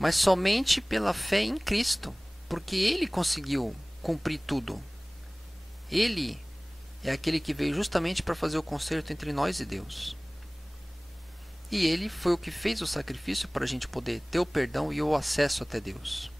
mas somente pela fé em Cristo, porque ele conseguiu cumprir tudo. Ele é aquele que veio justamente para fazer o conserto entre nós e Deus. E ele foi o que fez o sacrifício para a gente poder ter o perdão e o acesso até Deus.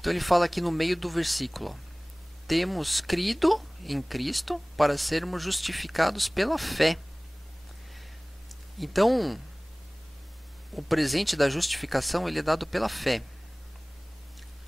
Então ele fala aqui no meio do versículo: Temos crido em Cristo para sermos justificados pela fé. Então, o presente da justificação ele é dado pela fé.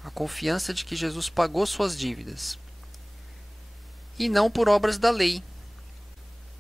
A confiança de que Jesus pagou suas dívidas. E não por obras da lei.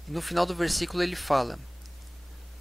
E no final do versículo ele fala: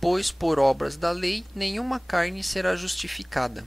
Pois por obras da lei nenhuma carne será justificada.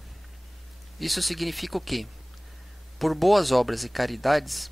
Isso significa o quê? Por boas obras e caridades,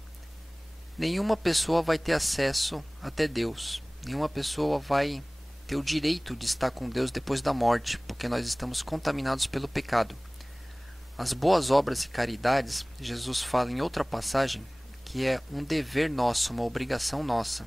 nenhuma pessoa vai ter acesso até Deus. Nenhuma pessoa vai ter o direito de estar com Deus depois da morte, porque nós estamos contaminados pelo pecado. As boas obras e caridades, Jesus fala em outra passagem, que é um dever nosso, uma obrigação nossa.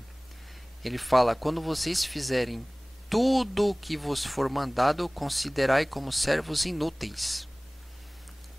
Ele fala: quando vocês fizerem tudo o que vos for mandado, considerai como servos inúteis.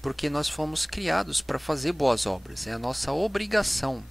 Porque nós fomos criados para fazer boas obras, é a nossa obrigação.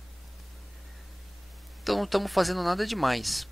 Então não estamos fazendo nada demais.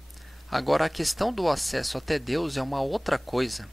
Agora, a questão do acesso até Deus é uma outra coisa.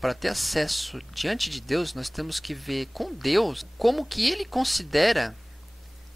Para ter acesso diante de Deus, nós temos que ver com Deus como que Ele considera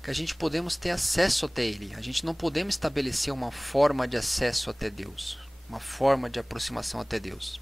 que a gente podemos ter acesso até Ele. A gente não podemos estabelecer uma forma de acesso até Deus, uma forma de aproximação até Deus.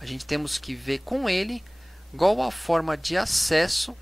A gente temos que ver com Ele qual a forma de acesso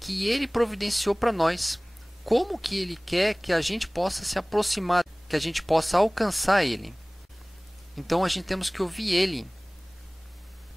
que Ele providenciou para nós. Como que Ele quer que a gente possa se aproximar, que a gente possa alcançar Ele. Então a gente temos que ouvir Ele.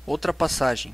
Outra passagem.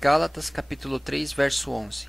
Gálatas capítulo 3, verso 11.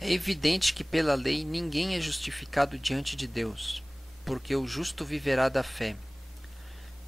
É evidente que pela lei ninguém é justificado diante de Deus, porque o justo viverá da fé.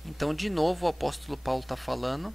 Então, de novo, o apóstolo Paulo está falando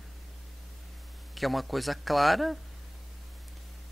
que é uma coisa clara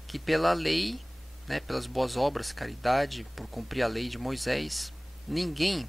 que pela lei, né, pelas boas obras, caridade, por cumprir a lei de Moisés, ninguém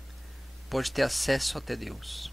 pode ter acesso até Deus.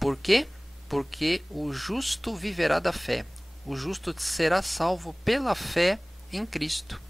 Por quê? Porque o justo viverá da fé. O justo será salvo pela fé em Cristo.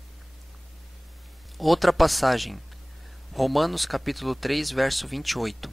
Outra passagem, Romanos capítulo 3, verso 28.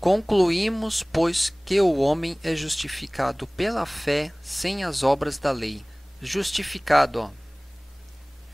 Concluímos, pois, que o homem é justificado pela fé sem as obras da lei. Justificado, ó,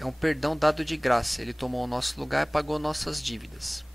é um perdão dado de graça. Ele tomou o nosso lugar e pagou nossas dívidas.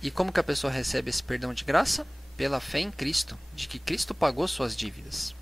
E como que a pessoa recebe esse perdão de graça? Pela fé em Cristo, de que Cristo pagou suas dívidas.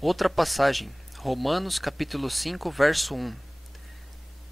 Outra passagem, Romanos capítulo 5, verso 1.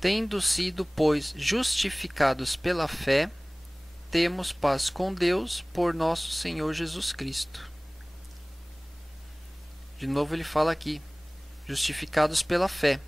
Tendo sido, pois, justificados pela fé, temos paz com Deus por nosso Senhor Jesus Cristo. De novo ele fala aqui, justificados pela fé.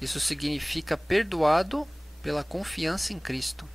Isso significa perdoado pela confiança em Cristo.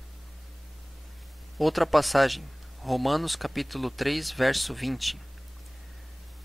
Outra passagem, Romanos capítulo 3, verso 20.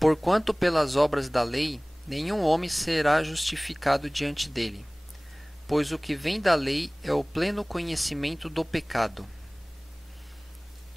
Porquanto pelas obras da lei nenhum homem será justificado diante dele, pois o que vem da lei é o pleno conhecimento do pecado.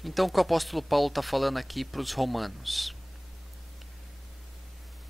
Então, o que o apóstolo Paulo está falando aqui para os romanos?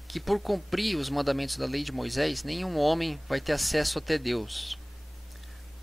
Que por cumprir os mandamentos da lei de Moisés, nenhum homem vai ter acesso até Deus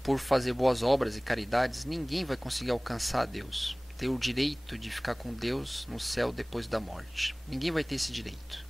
por fazer boas obras e caridades, ninguém vai conseguir alcançar Deus, ter o direito de ficar com Deus no céu depois da morte. Ninguém vai ter esse direito.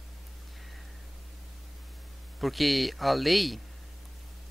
Porque a lei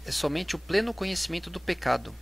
é somente o pleno conhecimento do pecado.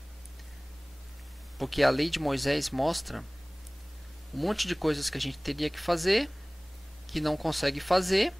Porque a lei de Moisés mostra um monte de coisas que a gente teria que fazer, que não consegue fazer,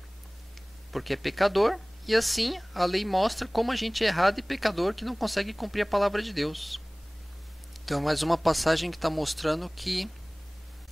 porque é pecador, e assim a lei mostra como a gente é errado e pecador que não consegue cumprir a palavra de Deus. Então, mais uma passagem que está mostrando que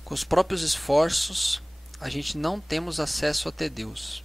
com os próprios esforços a gente não temos acesso até Deus.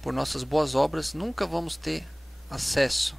Por nossas boas obras nunca vamos ter acesso.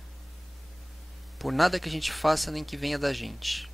Por nada que a gente faça nem que venha da gente.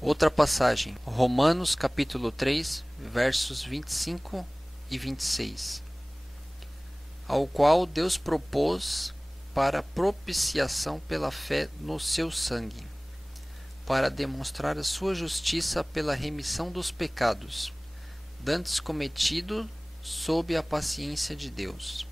Outra passagem, Romanos capítulo 3, versos 25 e 26 ao qual Deus propôs para propiciação pela fé no seu sangue, para demonstrar a sua justiça pela remissão dos pecados, dantes cometido sob a paciência de Deus,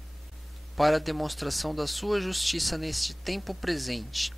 para demonstração da sua justiça neste tempo presente,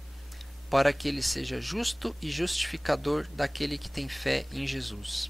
para que ele seja justo e justificador daquele que tem fé em Jesus.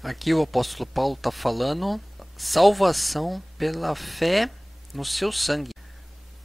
Aqui o apóstolo Paulo está falando salvação pela fé no seu sangue.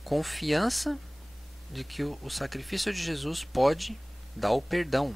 Confiança de que o, sacrifício de Jesus pode dar o perdão.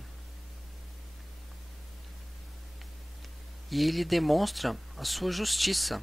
E ele demonstra a sua justiça,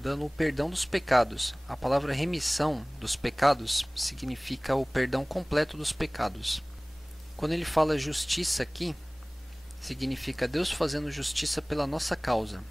dando o perdão dos pecados. A palavra remissão dos pecados significa o perdão completo dos pecados. Quando ele fala justiça aqui, significa Deus fazendo justiça pela nossa causa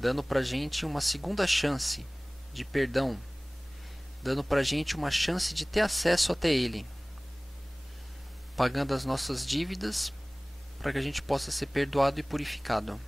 dando para gente uma segunda chance de perdão, dando para gente uma chance de ter acesso até Ele, pagando as nossas dívidas para que a gente possa ser perdoado e purificado.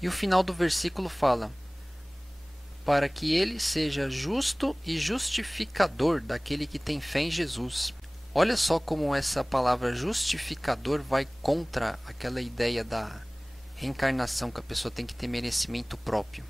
E o final do versículo fala: para que ele seja justo e justificador daquele que tem fé em Jesus. Olha só como essa palavra justificador vai contra aquela ideia da reencarnação, que a pessoa tem que ter merecimento próprio.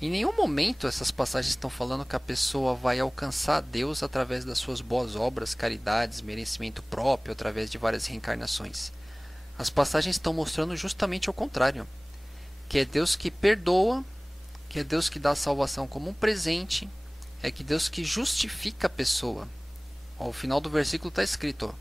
Em nenhum momento essas passagens estão falando que a pessoa vai alcançar Deus através das suas boas obras, caridades, merecimento próprio, através de várias reencarnações. As passagens estão mostrando justamente o contrário: que é Deus que perdoa, que é Deus que dá a salvação como um presente, é que Deus que justifica a pessoa. Ao final do versículo está escrito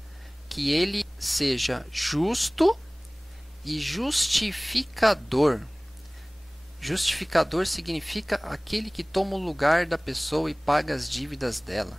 que ele seja justo e justificador. Justificador significa aquele que toma o lugar da pessoa e paga as dívidas dela.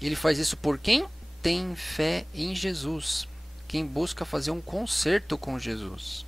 Ele faz isso por quem tem fé em Jesus, quem busca fazer um conserto com Jesus.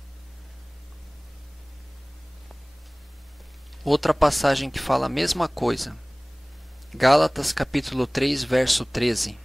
Outra passagem que fala a mesma coisa. Gálatas capítulo 3, verso 13.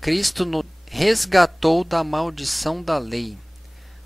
Cristo no resgatou da maldição da lei,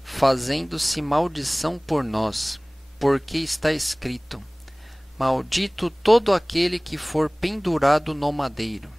fazendo-se maldição por nós, porque está escrito: Maldito todo aquele que for pendurado no madeiro.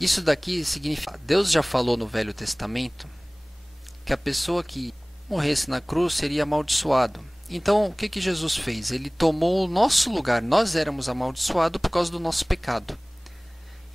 Isso daqui significa. Deus já falou no Velho Testamento que a pessoa que morresse na cruz seria amaldiçoado. Então, o que, que Jesus fez? Ele tomou o nosso lugar. Nós éramos amaldiçoados por causa do nosso pecado.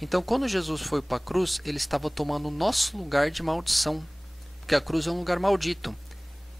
Então, quando Jesus foi para a cruz, ele estava tomando o nosso lugar de maldição. Porque a cruz é um lugar maldito.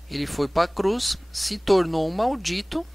Ele foi para a cruz, se tornou um maldito,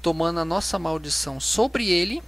tomando a nossa maldição sobre ele,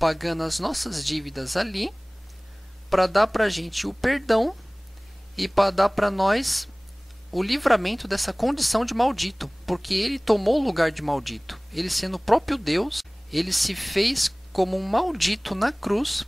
pagando as nossas dívidas ali, para dar para a gente o perdão e para dar para nós o livramento dessa condição de maldito, porque ele tomou o lugar de maldito. Ele sendo o próprio Deus, ele se fez como um maldito na cruz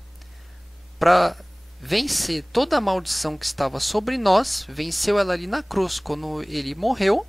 para vencer toda a maldição que estava sobre nós, venceu ela ali na cruz quando ele morreu,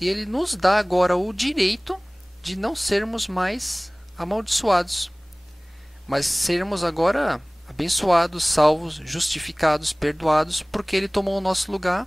e ele nos dá agora o direito de não sermos mais amaldiçoados, mas sermos agora abençoados, salvos, justificados, perdoados, porque ele tomou o nosso lugar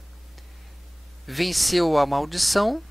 venceu a maldição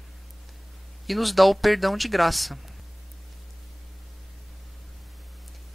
e nos dá o perdão de graça.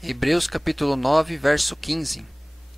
Hebreus capítulo 9, verso 15.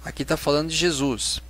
Aqui está falando de Jesus.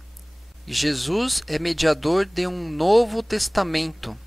Jesus é mediador de um novo testamento,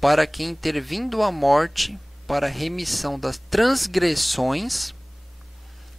para que, intervindo a morte, para remissão das transgressões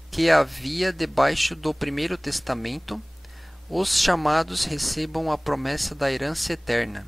que havia debaixo do primeiro testamento, os chamados recebam a promessa da herança eterna.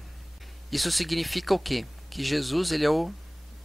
Isso significa o quê? Que Jesus ele é o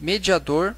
mediador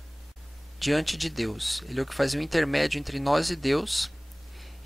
diante de Deus. Ele é o que faz o intermédio entre nós e Deus.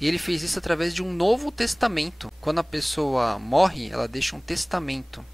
E ele fez isso através de um novo testamento. Quando a pessoa morre, ela deixa um testamento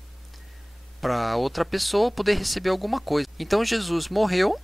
para outra pessoa poder receber alguma coisa. Então Jesus morreu,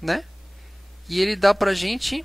né? E ele dá para gente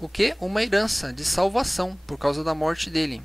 o que? Uma herança de salvação por causa da morte dele.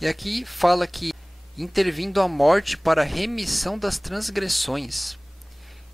E aqui fala que intervindo a morte para a remissão das transgressões.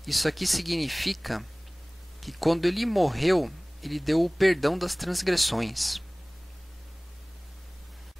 Isso aqui significa que quando ele morreu, ele deu o perdão das transgressões.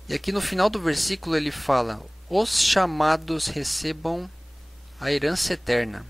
E aqui no final do versículo ele fala: Os chamados recebam a herança eterna.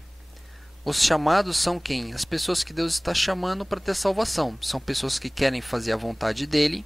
Os chamados são quem? As pessoas que Deus está chamando para ter salvação. São pessoas que querem fazer a vontade dele,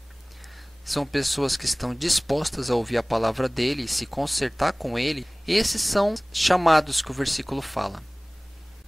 são pessoas que estão dispostas a ouvir a palavra dele e se consertar com ele. Esses são chamados que o versículo fala.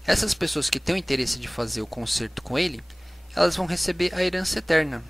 Essas pessoas que têm o interesse de fazer o conserto com ele, elas vão receber a herança eterna.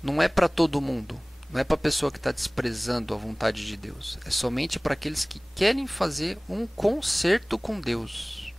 Não é para todo mundo. Não é para a pessoa que está desprezando a vontade de Deus. É somente para aqueles que querem fazer um conserto com Deus.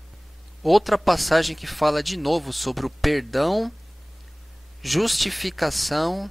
Outra passagem que fala de novo sobre o perdão, justificação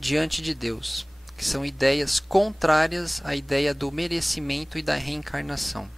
diante de Deus, que são ideias contrárias à ideia do merecimento e da reencarnação.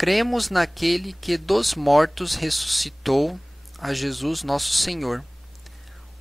Cremos naquele que dos mortos ressuscitou a Jesus nosso Senhor,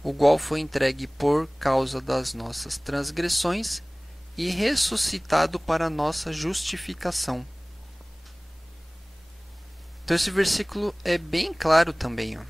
o qual foi entregue por causa das nossas transgressões e ressuscitado para nossa justificação então esse versículo é bem claro também, ó,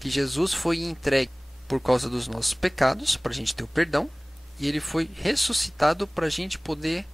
que Jesus foi entregue por causa dos nossos pecados, para a gente ter o perdão, e ele foi ressuscitado para a gente poder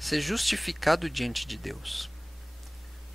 ser justificado diante de Deus.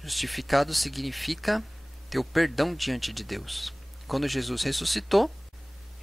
Justificado significa ter o perdão diante de Deus. Quando Jesus ressuscitou,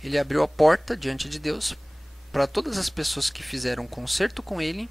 ele abriu a porta diante de Deus para todas as pessoas que fizeram concerto com ele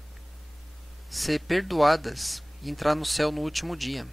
ser perdoadas e entrar no céu no último dia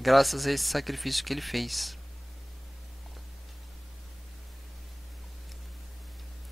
graças a esse sacrifício que ele fez.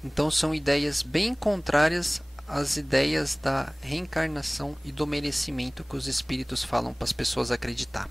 Então são ideias bem contrárias às ideias da reencarnação e do merecimento que os espíritos falam para as pessoas acreditar.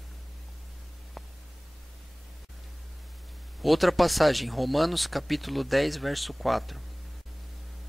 Outra passagem, Romanos capítulo 10, verso 4.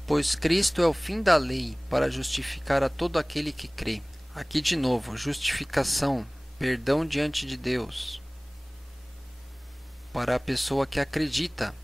Pois Cristo é o fim da lei para justificar a todo aquele que crê. Aqui de novo, justificação perdão diante de Deus para a pessoa que acredita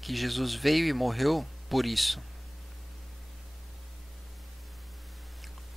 que Jesus veio e morreu por isso.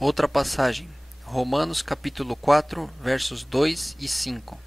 Outra passagem, Romanos capítulo 4, versos 2 e 5.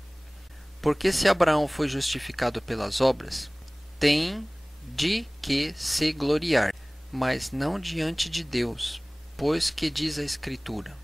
Porque se Abraão foi justificado pelas obras, tem de que se gloriar, mas não diante de Deus, pois que diz a Escritura: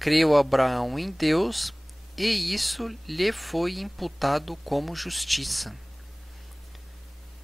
Creu Abraão em Deus e isso lhe foi imputado como justiça.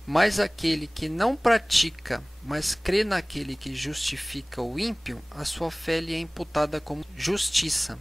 Mas aquele que não pratica, mas crê naquele que justifica o ímpio, a sua fé lhe é imputada como justiça.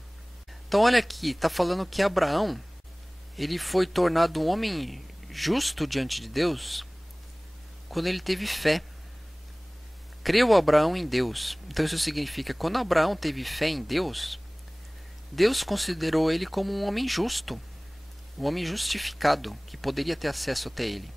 Então olha aqui, está falando que Abraão ele foi tornado um homem justo diante de Deus quando ele teve fé. Creu Abraão em Deus. Então isso significa que quando Abraão teve fé em Deus, Deus considerou ele como um homem justo, um homem justificado, que poderia ter acesso até ele.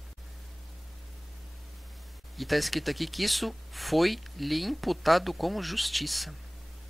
E está escrito aqui que isso foi lhe imputado como justiça.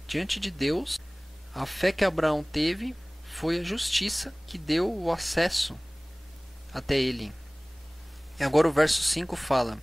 Diante de Deus, a fé que Abraão teve foi a justiça que deu o acesso até ele. E agora o verso 5 fala: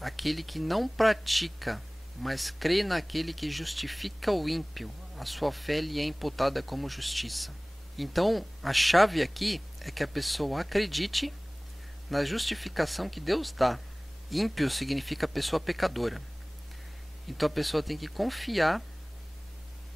Aquele que não pratica, mas crê naquele que justifica o ímpio, a sua fé lhe é imputada como justiça. Então, a chave aqui é que a pessoa acredite na justificação que Deus dá. Ímpio significa pessoa pecadora. Então a pessoa tem que confiar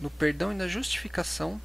no perdão e na justificação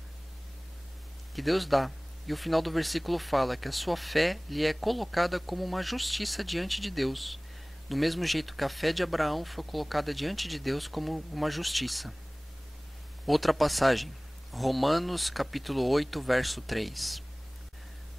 que Deus dá. E o final do versículo fala que a sua fé lhe é colocada como uma justiça diante de Deus, do mesmo jeito que a fé de Abraão foi colocada diante de Deus como uma justiça. Outra passagem, Romanos capítulo 8, verso 3.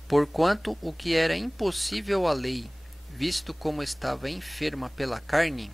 Porquanto o que era impossível à lei, visto como estava enferma pela carne,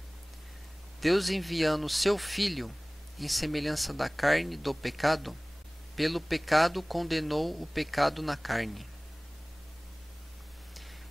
Deus enviando seu filho em semelhança da carne do pecado, pelo pecado condenou o pecado na carne.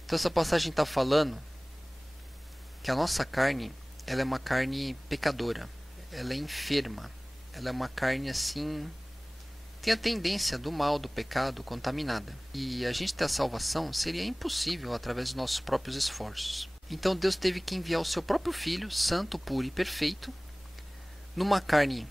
Então essa passagem está falando que a nossa carne ela é uma carne pecadora, ela é enferma, ela é uma carne assim tem a tendência do mal, do pecado contaminada. E a gente ter a salvação seria impossível através dos nossos próprios esforços. Então Deus teve que enviar o seu próprio filho, santo, puro e perfeito, numa carne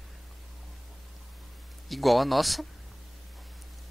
igual à nossa,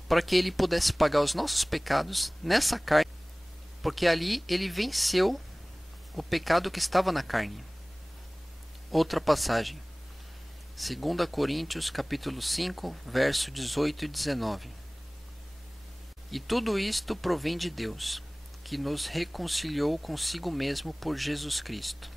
para que ele pudesse pagar os nossos pecados nessa carne, porque ali ele venceu o pecado que estava na carne. Outra passagem. 2 Coríntios capítulo 5, verso 18 e 19. E tudo isto provém de Deus, que nos reconciliou consigo mesmo por Jesus Cristo,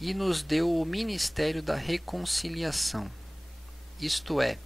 e nos deu o ministério da reconciliação isto é,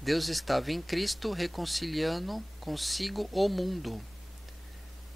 Deus estava em Cristo reconciliando consigo o mundo,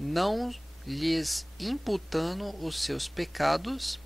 não lhes imputando os seus pecados,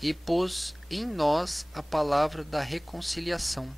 e pôs em nós a palavra da reconciliação.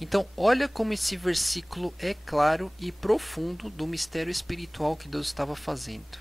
Então, olha como esse versículo é claro e profundo do mistério espiritual que Deus estava fazendo.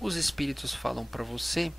Os espíritos falam para você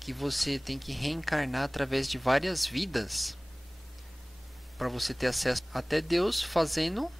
que você tem que reencarnar através de várias vidas para você ter acesso até Deus fazendo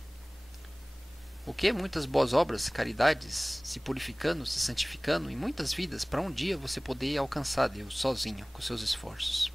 o que? Muitas boas obras, caridades, se purificando, se santificando em muitas vidas, para um dia você poder alcançar Deus sozinho, com seus esforços.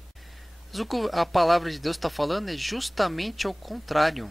Mas o que a palavra de Deus está falando é justamente ao contrário.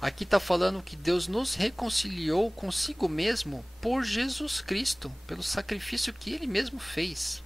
Aqui está falando que Deus nos reconciliou consigo mesmo por Jesus Cristo, pelo sacrifício que ele mesmo fez.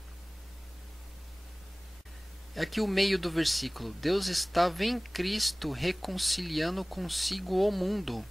Aqui o meio do versículo. Deus estava em Cristo reconciliando consigo o mundo.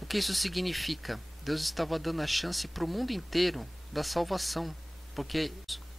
O que isso significa? Deus estava dando a chance para o mundo inteiro da salvação, porque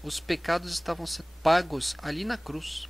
os pecados estavam sendo pagos ali na cruz.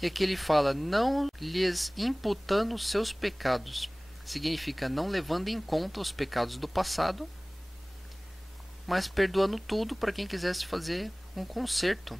E aqui ele fala: não lhes imputando os seus pecados. Significa não levando em conta os pecados do passado, mas perdoando tudo para quem quisesse fazer um conserto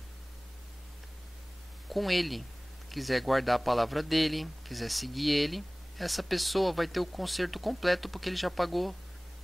com ele. Quiser guardar a palavra dele, quiser seguir ele, essa pessoa vai ter o conserto completo porque ele já pagou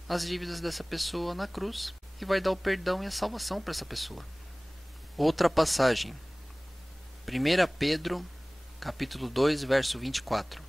as dívidas dessa pessoa na cruz e vai dar o perdão e a salvação para essa pessoa. Outra passagem. 1 Pedro, capítulo 2, verso 24.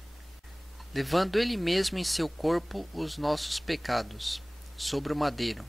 Levando ele mesmo em seu corpo os nossos pecados sobre o madeiro,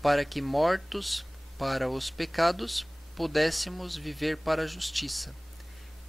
para que mortos para os pecados pudéssemos viver para a justiça,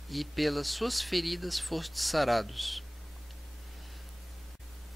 e pelas suas feridas fostes sarados.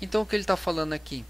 Então o que ele está falando aqui?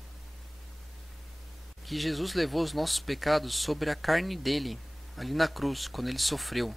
Que Jesus levou os nossos pecados sobre a carne dele, ali na cruz, quando ele sofreu.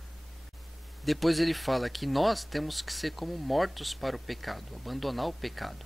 Depois ele fala que nós temos que ser como mortos para o pecado, abandonar o pecado.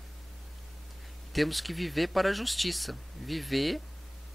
Temos que viver para a justiça, viver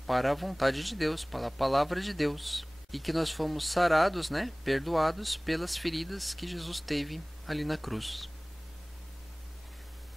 para a vontade de Deus, para a palavra de Deus. E que nós fomos sarados, né, perdoados pelas feridas que Jesus teve ali na cruz.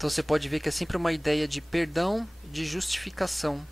Então você pode ver que é sempre uma ideia de perdão, de justificação,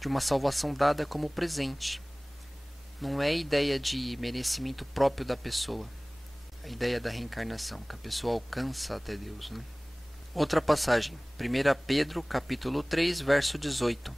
de uma salvação dada como presente. Não é ideia de merecimento próprio da pessoa a ideia da reencarnação, que a pessoa alcança até Deus. Né? Outra passagem, 1 Pedro capítulo 3, verso 18.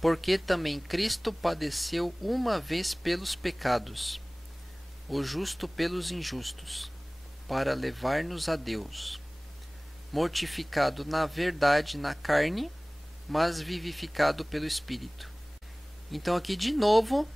Porque também Cristo padeceu uma vez pelos pecados, o justo pelos injustos, para levar-nos a Deus, mortificado na verdade na carne, mas vivificado pelo Espírito. Então aqui de novo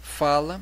fala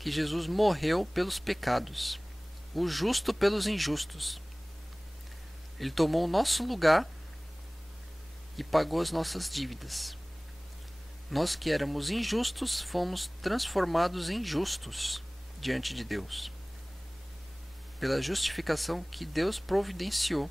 que Jesus morreu pelos pecados, o justo pelos injustos. Ele tomou o nosso lugar e pagou as nossas dívidas. Nós que éramos injustos fomos transformados em justos diante de Deus, pela justificação que Deus providenciou,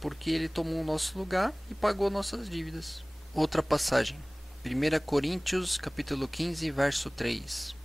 porque Ele tomou o nosso lugar e pagou nossas dívidas. Outra passagem, 1 Coríntios capítulo 15, verso 3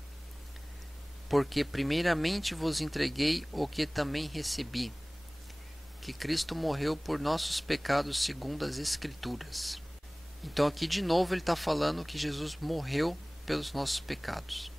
porque primeiramente vos entreguei o que também recebi, que Cristo morreu por nossos pecados segundo as Escrituras. Então aqui de novo ele está falando que Jesus morreu pelos nossos pecados.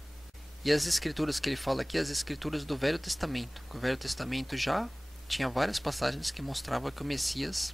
E as escrituras que ele fala aqui, as escrituras do Velho Testamento. O Velho Testamento já tinha várias passagens que mostravam que o Messias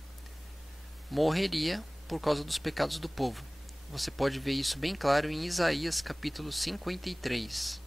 morreria por causa dos pecados do povo. Você pode ver isso bem claro em Isaías capítulo 53.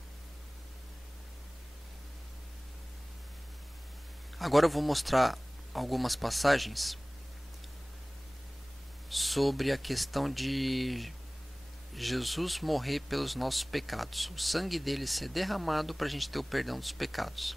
Agora eu vou mostrar algumas passagens sobre a questão de Jesus morrer pelos nossos pecados, o sangue dele ser derramado para a gente ter o perdão dos pecados.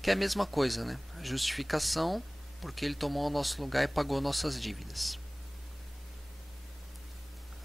Que é a mesma coisa, né? A justificação, porque ele tomou o nosso lugar e pagou nossas dívidas.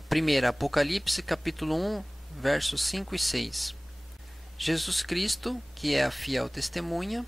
Primeira, Apocalipse capítulo 1, versos 5 e 6. Jesus Cristo, que é a fiel testemunha,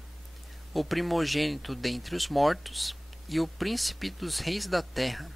o primogênito dentre os mortos e o príncipe dos reis da terra,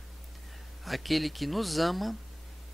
aquele que nos ama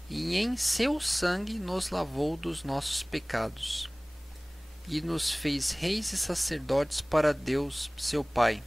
e em seu sangue nos lavou dos nossos pecados e nos fez reis e sacerdotes para Deus, seu Pai.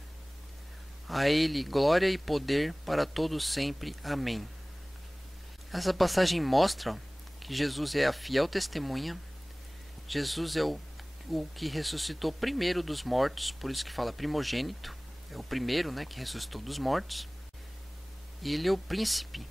A ele glória e poder para todos sempre. Amém. Essa passagem mostra que Jesus é a fiel testemunha, Jesus é o o que ressuscitou primeiro dos mortos, por isso que fala primogênito, é o primeiro né, que ressuscitou dos mortos. E ele é o príncipe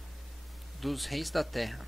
dos reis da terra.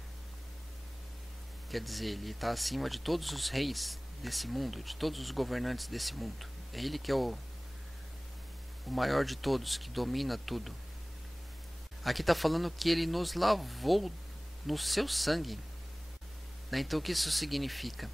Quer dizer, ele está acima de todos os reis desse mundo, de todos os governantes desse mundo. É ele que é o, o maior de todos, que domina tudo. Aqui está falando que ele nos lavou no seu sangue. Né? Então o que isso significa?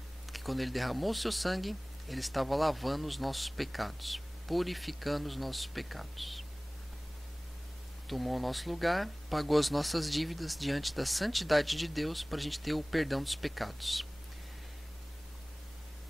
quando ele derramou seu sangue, ele estava lavando os nossos pecados, purificando os nossos pecados. Tomou o nosso lugar, pagou as nossas dívidas diante da santidade de Deus para a gente ter o perdão dos pecados.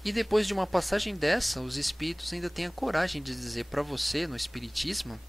E depois de uma passagem dessa, os espíritos ainda têm a coragem de dizer para você, no Espiritismo,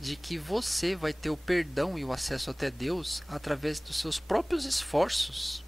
de que você vai ter o perdão e o acesso até Deus através dos seus próprios esforços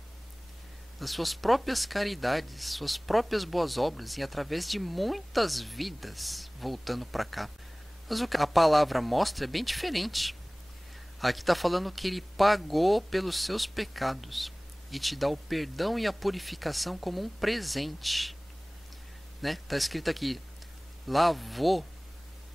das suas próprias caridades, suas próprias boas obras e através de muitas vidas voltando para cá. Mas a palavra mostra é bem diferente. Aqui está falando que ele pagou pelos seus pecados e te dá o perdão e a purificação como um presente. Né? Está escrito aqui: lavou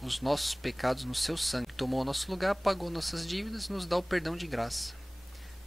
os nossos pecados no seu sangue, tomou o nosso lugar, pagou nossas dívidas e nos dá o perdão de graça.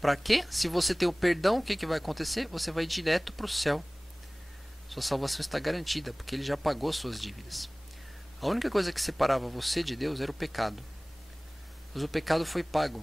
Para quê? Se você tem o perdão, o que, que vai acontecer? Você vai direto para o céu. Sua salvação está garantida, porque ele já pagou suas dívidas. A única coisa que separava você de Deus era o pecado. Mas o pecado foi pago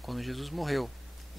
quando Jesus morreu.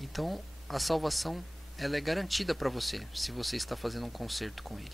Então a salvação ela é garantida para você, se você está fazendo um concerto com ele.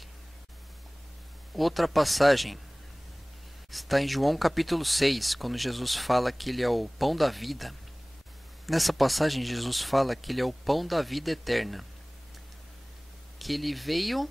Outra passagem está em João capítulo 6, quando Jesus fala que ele é o pão da vida. Nessa passagem, Jesus fala que Ele é o pão da vida eterna. que ele veio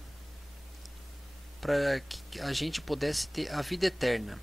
para que a gente pudesse ter a vida eterna.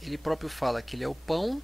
Ele próprio fala que ele é o pão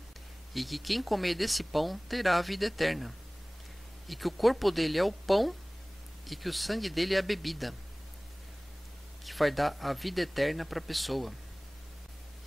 e que quem comer desse pão terá a vida eterna. E que o corpo dele é o pão e que o sangue dele é a bebida, que vai dar a vida eterna para a pessoa.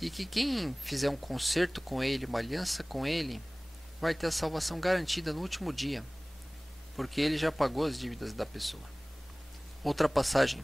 E que quem fizer um concerto com ele, uma aliança com ele, vai ter a salvação garantida no último dia, porque ele já pagou as dívidas da pessoa. Outra passagem.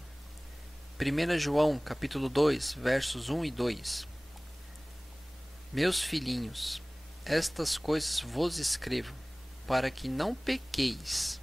1 João, capítulo 2, versos 1 e 2. Meus filhinhos, estas coisas vos escrevo, para que não pequeis.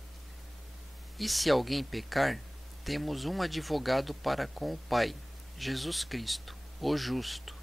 E se alguém pecar, temos um advogado para com o Pai, Jesus Cristo, o justo.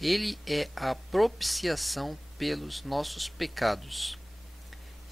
Ele é a propiciação pelos nossos pecados,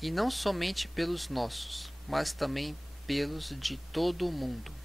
e não somente pelos nossos, mas também pelos de todo o mundo.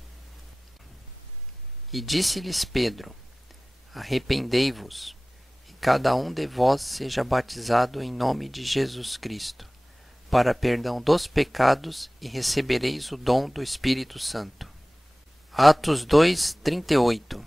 E disse-lhes Pedro: Arrependei-vos cada um de vós seja batizado em nome de Jesus Cristo, para perdão dos pecados e recebereis o dom do Espírito Santo. Atos 2, 38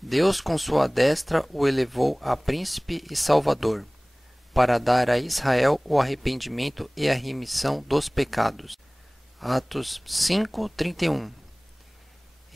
Deus com sua destra o elevou a príncipe e salvador, para dar a Israel o arrependimento e a remissão dos pecados. Atos 5, 31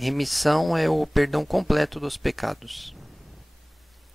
Remissão é o perdão completo dos pecados.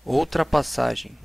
Outra passagem.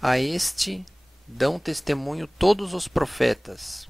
A este dão testemunho todos os profetas,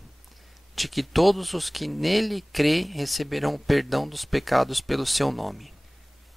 de que todos os que nele crê receberão o perdão dos pecados pelo seu nome.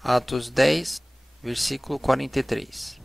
Atos 10, versículo 43.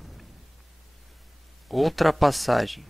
Outra passagem.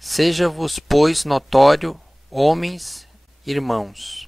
Seja-vos, pois, notório, homens, irmãos,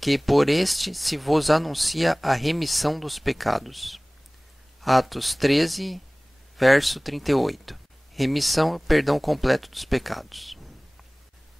que por este se vos anuncia a remissão dos pecados. Atos 13, verso 38. Remissão o perdão completo dos pecados.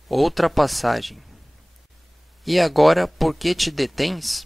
Outra passagem. E agora, por que te detens?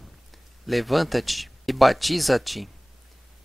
Levanta-te e batiza-te,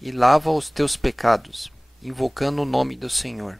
e lava os teus pecados, invocando o nome do Senhor.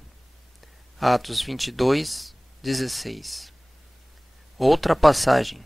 Atos 22, 16. Outra passagem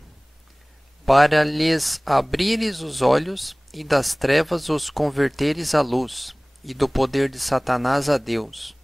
para lhes abrires os olhos e das trevas os converteres à luz, e do poder de Satanás a Deus,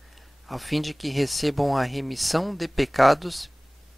a fim de que recebam a remissão de pecados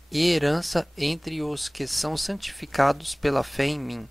e herança entre os que são santificados pela fé em mim.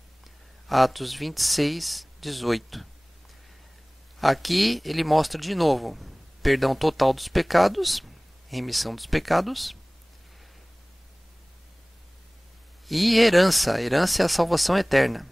Atos 26, 18. Aqui ele mostra de novo perdão total dos pecados, remissão dos pecados e herança. Herança é a salvação eterna.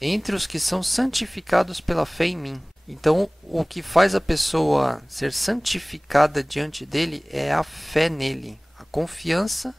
Entre os que são santificados pela fé em mim. Então, o que faz a pessoa ser santificada diante dele é a fé nele, a confiança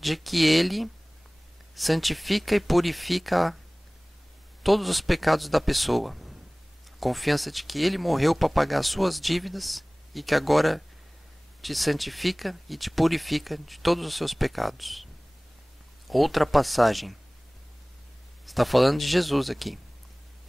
de que ele santifica e purifica todos os pecados da pessoa. A confiança de que ele morreu para pagar suas dívidas e que agora te santifica e te purifica de todos os seus pecados. Outra passagem. Está falando de Jesus aqui.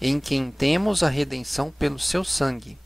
Em quem temos a redenção pelo seu sangue,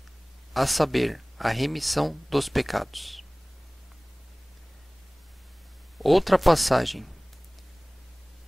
a saber, a remissão dos pecados. Outra passagem.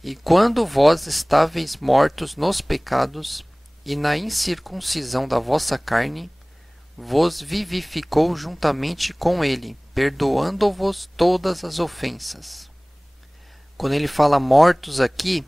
E quando vós estáveis mortos nos pecados e na incircuncisão da vossa carne, vos vivificou juntamente com ele, perdoando-vos todas as ofensas quando ele fala mortos aqui,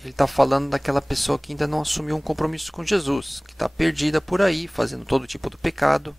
ele está falando daquela pessoa que ainda não assumiu um compromisso com Jesus, que está perdida por aí, fazendo todo tipo de pecado.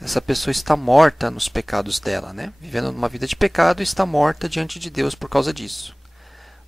Essa pessoa está morta nos pecados dela, né? vivendo uma vida de pecado e está morta diante de Deus por causa disso.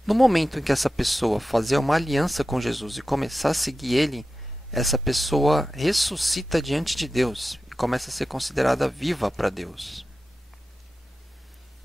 No momento em que essa pessoa fazer uma aliança com Jesus e começar a seguir ele, essa pessoa ressuscita diante de Deus e começa a ser considerada viva para Deus.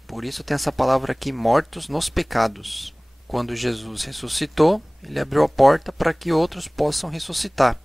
Por isso tem essa palavra aqui, mortos nos pecados. Quando Jesus ressuscitou, ele abriu a porta para que outros possam ressuscitar.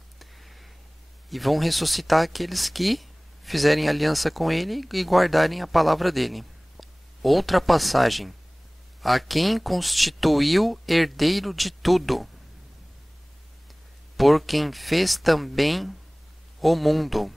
E vão ressuscitar aqueles que fizerem aliança com ele e guardarem a palavra dele. Outra passagem. A quem constituiu herdeiro de tudo, por quem fez também o mundo.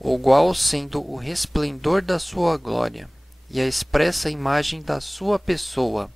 o qual sendo o resplendor da sua glória e a expressa imagem da sua pessoa,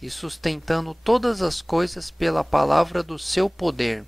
e sustentando todas as coisas pela palavra do seu poder,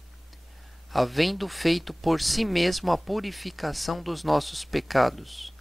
havendo feito por si mesmo a purificação dos nossos pecados,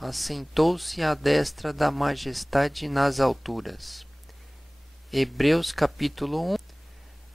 assentou-se à destra da majestade nas alturas. Hebreus capítulo 1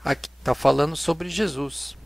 Aqui está falando sobre Jesus.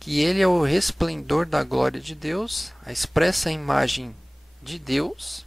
Que ele é o resplendor da glória de Deus, a expressa imagem de Deus.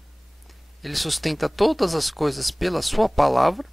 Ele sustenta todas as coisas pela sua palavra.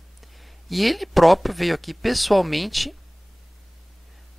E ele próprio veio aqui pessoalmente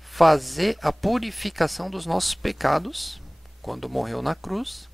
fazer a purificação dos nossos pecados quando morreu na cruz.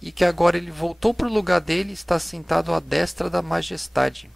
E que agora ele voltou para o lugar dele e está sentado à destra da majestade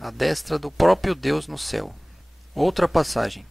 à destra do próprio Deus no céu. Outra passagem.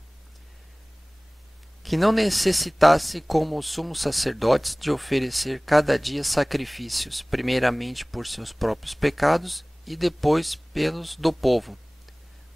Que não necessitasse, como os sumos sacerdotes, de oferecer cada dia sacrifícios, primeiramente por seus próprios pecados e depois pelos do povo.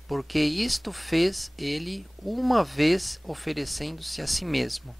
Porque isto fez ele uma vez, oferecendo-se a si mesmo.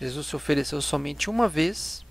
Jesus se ofereceu somente uma vez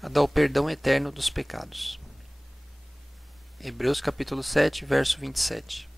a dar o perdão eterno dos pecados. Hebreus capítulo 7, verso 27.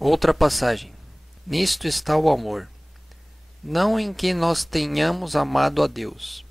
Outra passagem. Nisto está o amor, não em que nós tenhamos amado a Deus,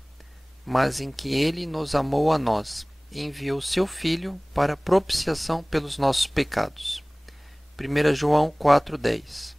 mas em que ele nos amou a nós, e enviou seu filho para propiciação pelos nossos pecados. 1 João 4:10.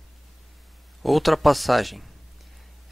Outra passagem.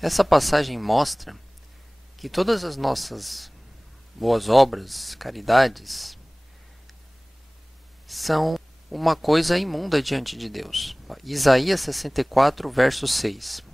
Essa passagem mostra que todas as nossas boas obras, caridades, são uma coisa imunda diante de Deus. Isaías 64, verso 6.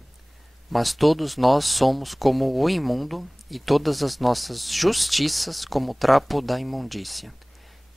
Mas todos nós somos como o imundo, e todas as nossas justiças como o trapo da imundícia.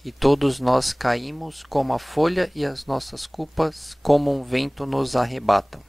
E todos nós caímos como a folha, e as nossas culpas como um vento nos arrebatam.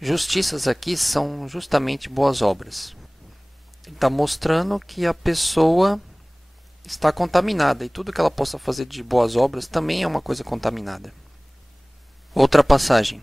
Justiças aqui são justamente boas obras. Está mostrando que a pessoa está contaminada e tudo que ela possa fazer de boas obras também é uma coisa contaminada. Outra passagem.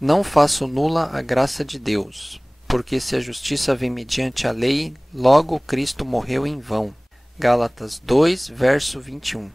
Não faço nula a graça de Deus, porque se a justiça vem mediante a lei, logo Cristo morreu em vão. Gálatas 2, verso 21.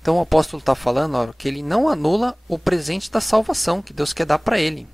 Então o apóstolo está falando ó, que ele não anula o presente da salvação que Deus quer dar para ele.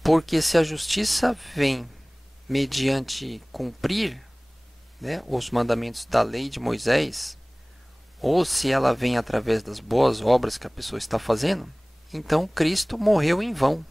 Porque se a justiça vem mediante cumprir né, os mandamentos da lei de Moisés, ou se ela vem através das boas obras que a pessoa está fazendo, então Cristo morreu em vão.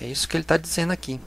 É isso que ele está dizendo aqui.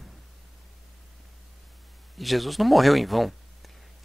E Jesus não morreu em vão.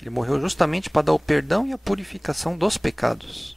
Ele morreu justamente para dar o perdão e a purificação dos pecados.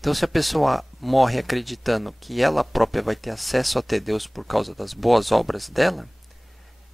Então, se a pessoa morre acreditando que ela própria vai ter acesso até Deus por causa das boas obras dela,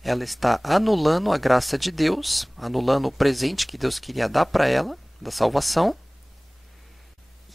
ela está anulando a graça de Deus, anulando o presente que Deus queria dar para ela, da salvação,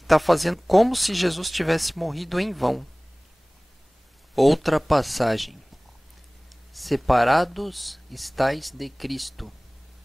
está fazendo como se Jesus tivesse morrido em vão. Outra passagem. Separados estais de Cristo,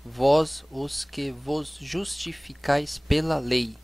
vós os que vos justificais pela lei,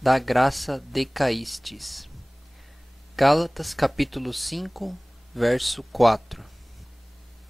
da graça decaístes. Gálatas capítulo 5, verso 4.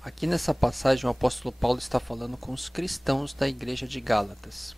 Aqui nessa passagem, o apóstolo Paulo está falando com os cristãos da igreja de Gálatas.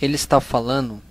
Ele está falando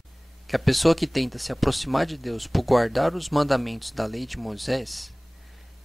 que a pessoa que tenta se aproximar de Deus por guardar os mandamentos da lei de Moisés,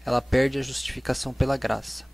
ela perde a justificação pela graça.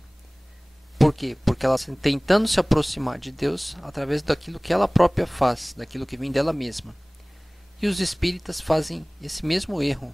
Por quê? Porque ela está tentando se aproximar de Deus através daquilo que ela própria faz, daquilo que vem dela mesma. E os espíritas fazem esse mesmo erro.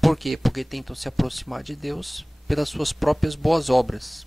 Por quê? Porque tentam se aproximar de Deus pelas suas próprias boas obras,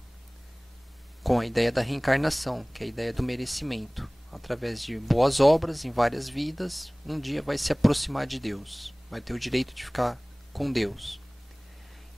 com a ideia da reencarnação, que é a ideia do merecimento. Através de boas obras em várias vidas, um dia vai se aproximar de Deus, vai ter o direito de ficar com Deus.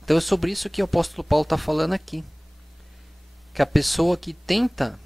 Então é sobre isso que o apóstolo Paulo está falando aqui. Que a pessoa que tenta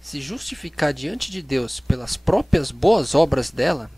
se justificar diante de Deus pelas próprias boas obras dela,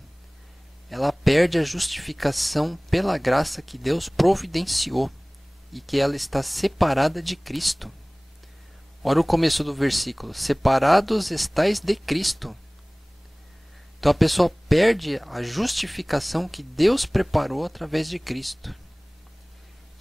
ela perde a justificação pela graça que Deus providenciou e que ela está separada de Cristo. Olha o começo do versículo: Separados estais de Cristo. Então a pessoa perde a justificação que Deus preparou através de Cristo.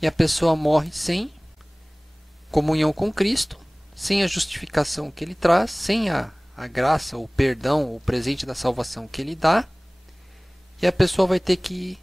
E a pessoa morre sem comunhão com Cristo, sem a justificação que ele traz, sem a, a graça, o perdão, o presente da salvação que ele dá. E a pessoa vai ter que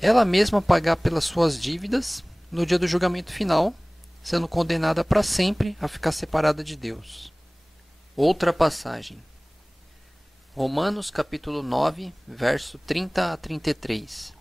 ela mesma pagar pelas suas dívidas no dia do julgamento final, sendo condenada para sempre a ficar separada de Deus. Outra passagem. Romanos capítulo 9, verso 30 a 33.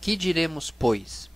Que diremos, pois?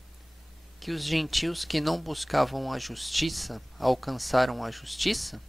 Que os gentios que não buscavam a justiça alcançaram a justiça?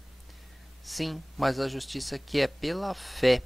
Sim, mas a justiça que é pela fé.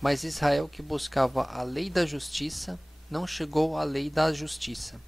Mas Israel que buscava a lei da justiça não chegou à lei da justiça.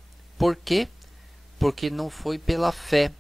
Por quê? Porque não foi pela fé,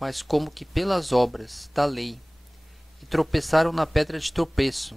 mas como que pelas obras da lei e tropeçaram na pedra de tropeço.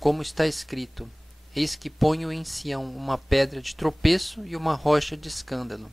Como está escrito: Eis que ponho em Sião uma pedra de tropeço e uma rocha de escândalo,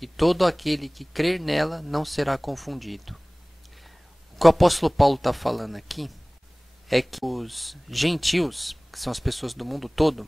e todo aquele que crer nela não será confundido. O que o apóstolo Paulo está falando aqui é que os gentios, que são as pessoas do mundo todo,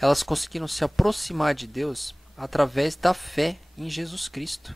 elas conseguiram se aproximar de Deus através da fé em Jesus Cristo.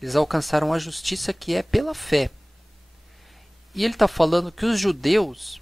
Eles alcançaram a justiça que é pela fé. E ele está falando que os judeus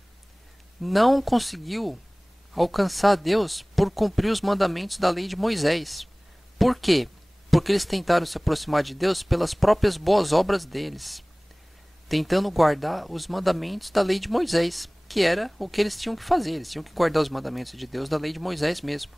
não conseguiu alcançar Deus por cumprir os mandamentos da lei de Moisés. Por quê? Porque eles tentaram se aproximar de Deus pelas próprias boas obras deles, tentando guardar os mandamentos da lei de Moisés, que era o que eles tinham que fazer. Eles tinham que guardar os mandamentos de Deus da lei de Moisés mesmo.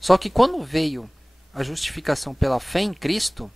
Só que quando veio a justificação pela fé em Cristo,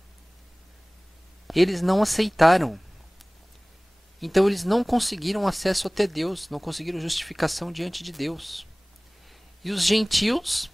eles não aceitaram então eles não conseguiram acesso até Deus, não conseguiram justificação diante de Deus. E os gentios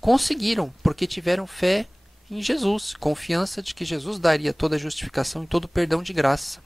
conseguiram, porque tiveram fé em Jesus, confiança de que Jesus daria toda a justificação e todo o perdão de graça.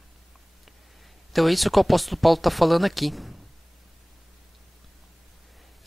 Então é isso que o apóstolo Paulo está falando aqui.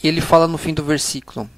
E ele fala no fim do versículo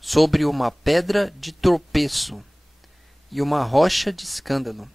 sobre uma pedra de tropeço e uma rocha de escândalo.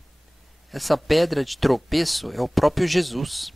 Essa pedra de tropeço é o próprio Jesus.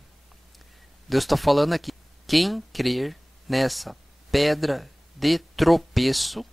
Deus está falando aqui: quem crer nessa pedra de tropeço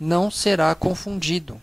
não será confundido.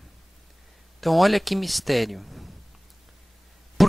Então, olha que mistério.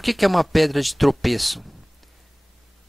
Por que, que é uma pedra de tropeço?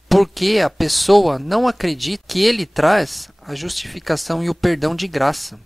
Porque a pessoa não acredita que ele traz a justificação e o perdão de graça.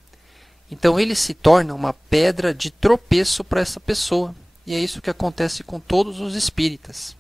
Então, ele se torna uma pedra de tropeço para essa pessoa. E é isso que acontece com todos os espíritas.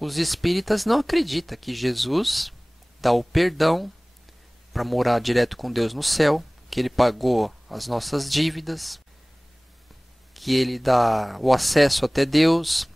Os espíritas não acreditam que Jesus dá o perdão para morar direto com Deus no céu, que ele pagou as nossas dívidas, que ele dá o acesso até Deus.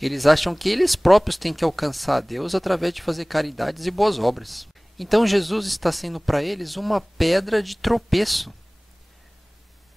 Eles acham que eles próprios têm que alcançar a Deus através de fazer caridades e boas obras. Então Jesus está sendo para eles uma pedra de tropeço.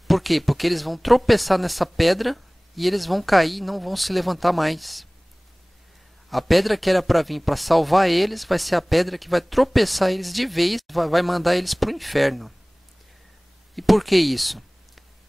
Por quê? Porque eles vão tropeçar nessa pedra e eles vão cair e não vão se levantar mais. A pedra que era para vir para salvar eles vai ser a pedra que vai tropeçar eles de vez, vai mandar eles para o inferno. E por que isso?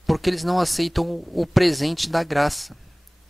Porque eles não aceitam o presente da graça.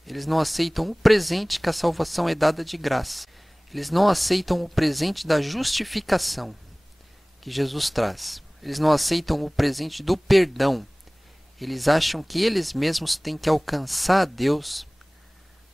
Eles não aceitam o presente que a salvação é dada de graça. Eles não aceitam o presente da justificação que Jesus traz. Eles não aceitam o presente do perdão eles acham que eles mesmos têm que alcançar a Deus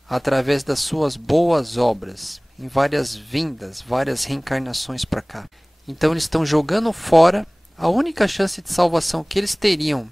através das suas boas obras, em várias vindas, várias reencarnações para cá. Então eles estão jogando fora a única chance de salvação que eles teriam,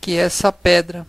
que é essa pedra,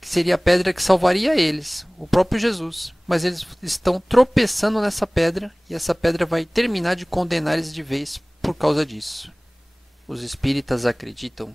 que seria a pedra que salvaria eles, o próprio Jesus. Mas eles estão tropeçando nessa pedra e essa pedra vai terminar de condenar eles de vez por causa disso. Os espíritas acreditam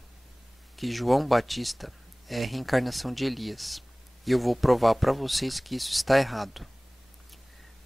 que João Batista é a reencarnação de Elias. E eu vou provar para vocês que isso está errado.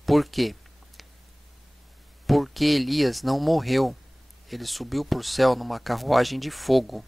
Por quê? Porque Elias não morreu. Ele subiu para o céu numa carruagem de fogo.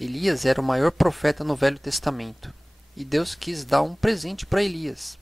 Elias era o maior profeta no Velho Testamento. E Deus quis dar um presente para Elias.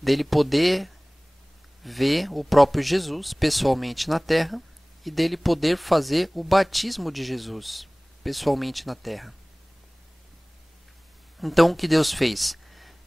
Dele poder ver o próprio Jesus pessoalmente na terra e dele poder fazer o batismo de Jesus pessoalmente na terra. Então o que Deus fez?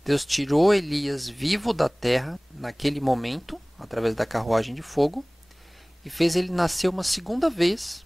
Deus tirou Elias vivo da terra naquele momento, através da carruagem de fogo, e fez ele nascer uma segunda vez,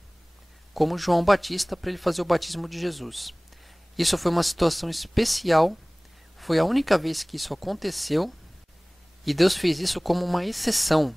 como João Batista, para ele fazer o batismo de Jesus. Isso foi uma situação especial, foi a única vez que isso aconteceu, e Deus fez isso como uma exceção.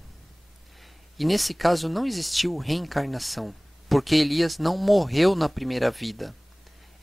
E nesse caso não existiu reencarnação, porque Elias não morreu na primeira vida.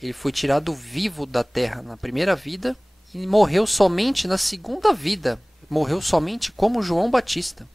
Ele foi tirado vivo da terra na primeira vida e morreu somente na segunda vida. Morreu somente como João Batista.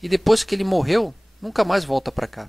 E depois que ele morreu, nunca mais volta para cá.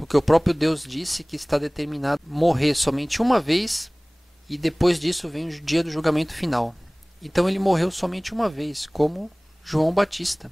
Porque o próprio Deus disse que está determinado morrer somente uma vez e depois disso vem o dia do julgamento final. Então ele morreu somente uma vez, como João Batista.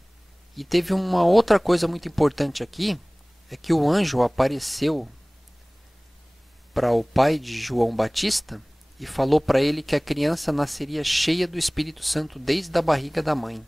E teve uma outra coisa muito importante aqui, é que o anjo apareceu para o pai de João Batista e falou para ele que a criança nasceria cheia do Espírito Santo desde a barriga da mãe.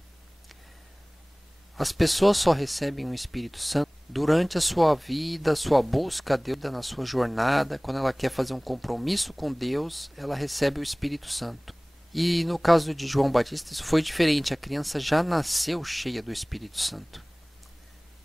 As pessoas só recebem o Espírito Santo durante a sua vida, sua busca a Deus na sua jornada, quando ela quer fazer um compromisso com Deus, ela recebe o Espírito Santo. E no caso de João Batista, isso foi diferente, a criança já nasceu cheia do Espírito Santo.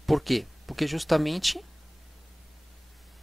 Por quê? Porque justamente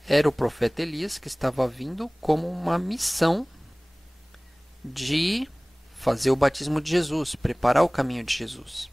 era o profeta Elias que estava vindo como uma missão de fazer o batismo de Jesus, preparar o caminho de Jesus.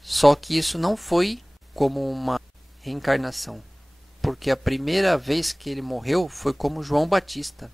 Só que isso não foi como uma reencarnação, porque a primeira vez que ele morreu foi como João Batista.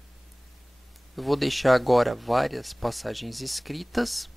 Eu vou deixar agora várias passagens escritas.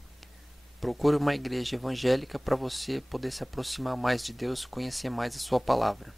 Procure uma igreja evangélica para você poder se aproximar mais de Deus, conhecer mais a sua palavra.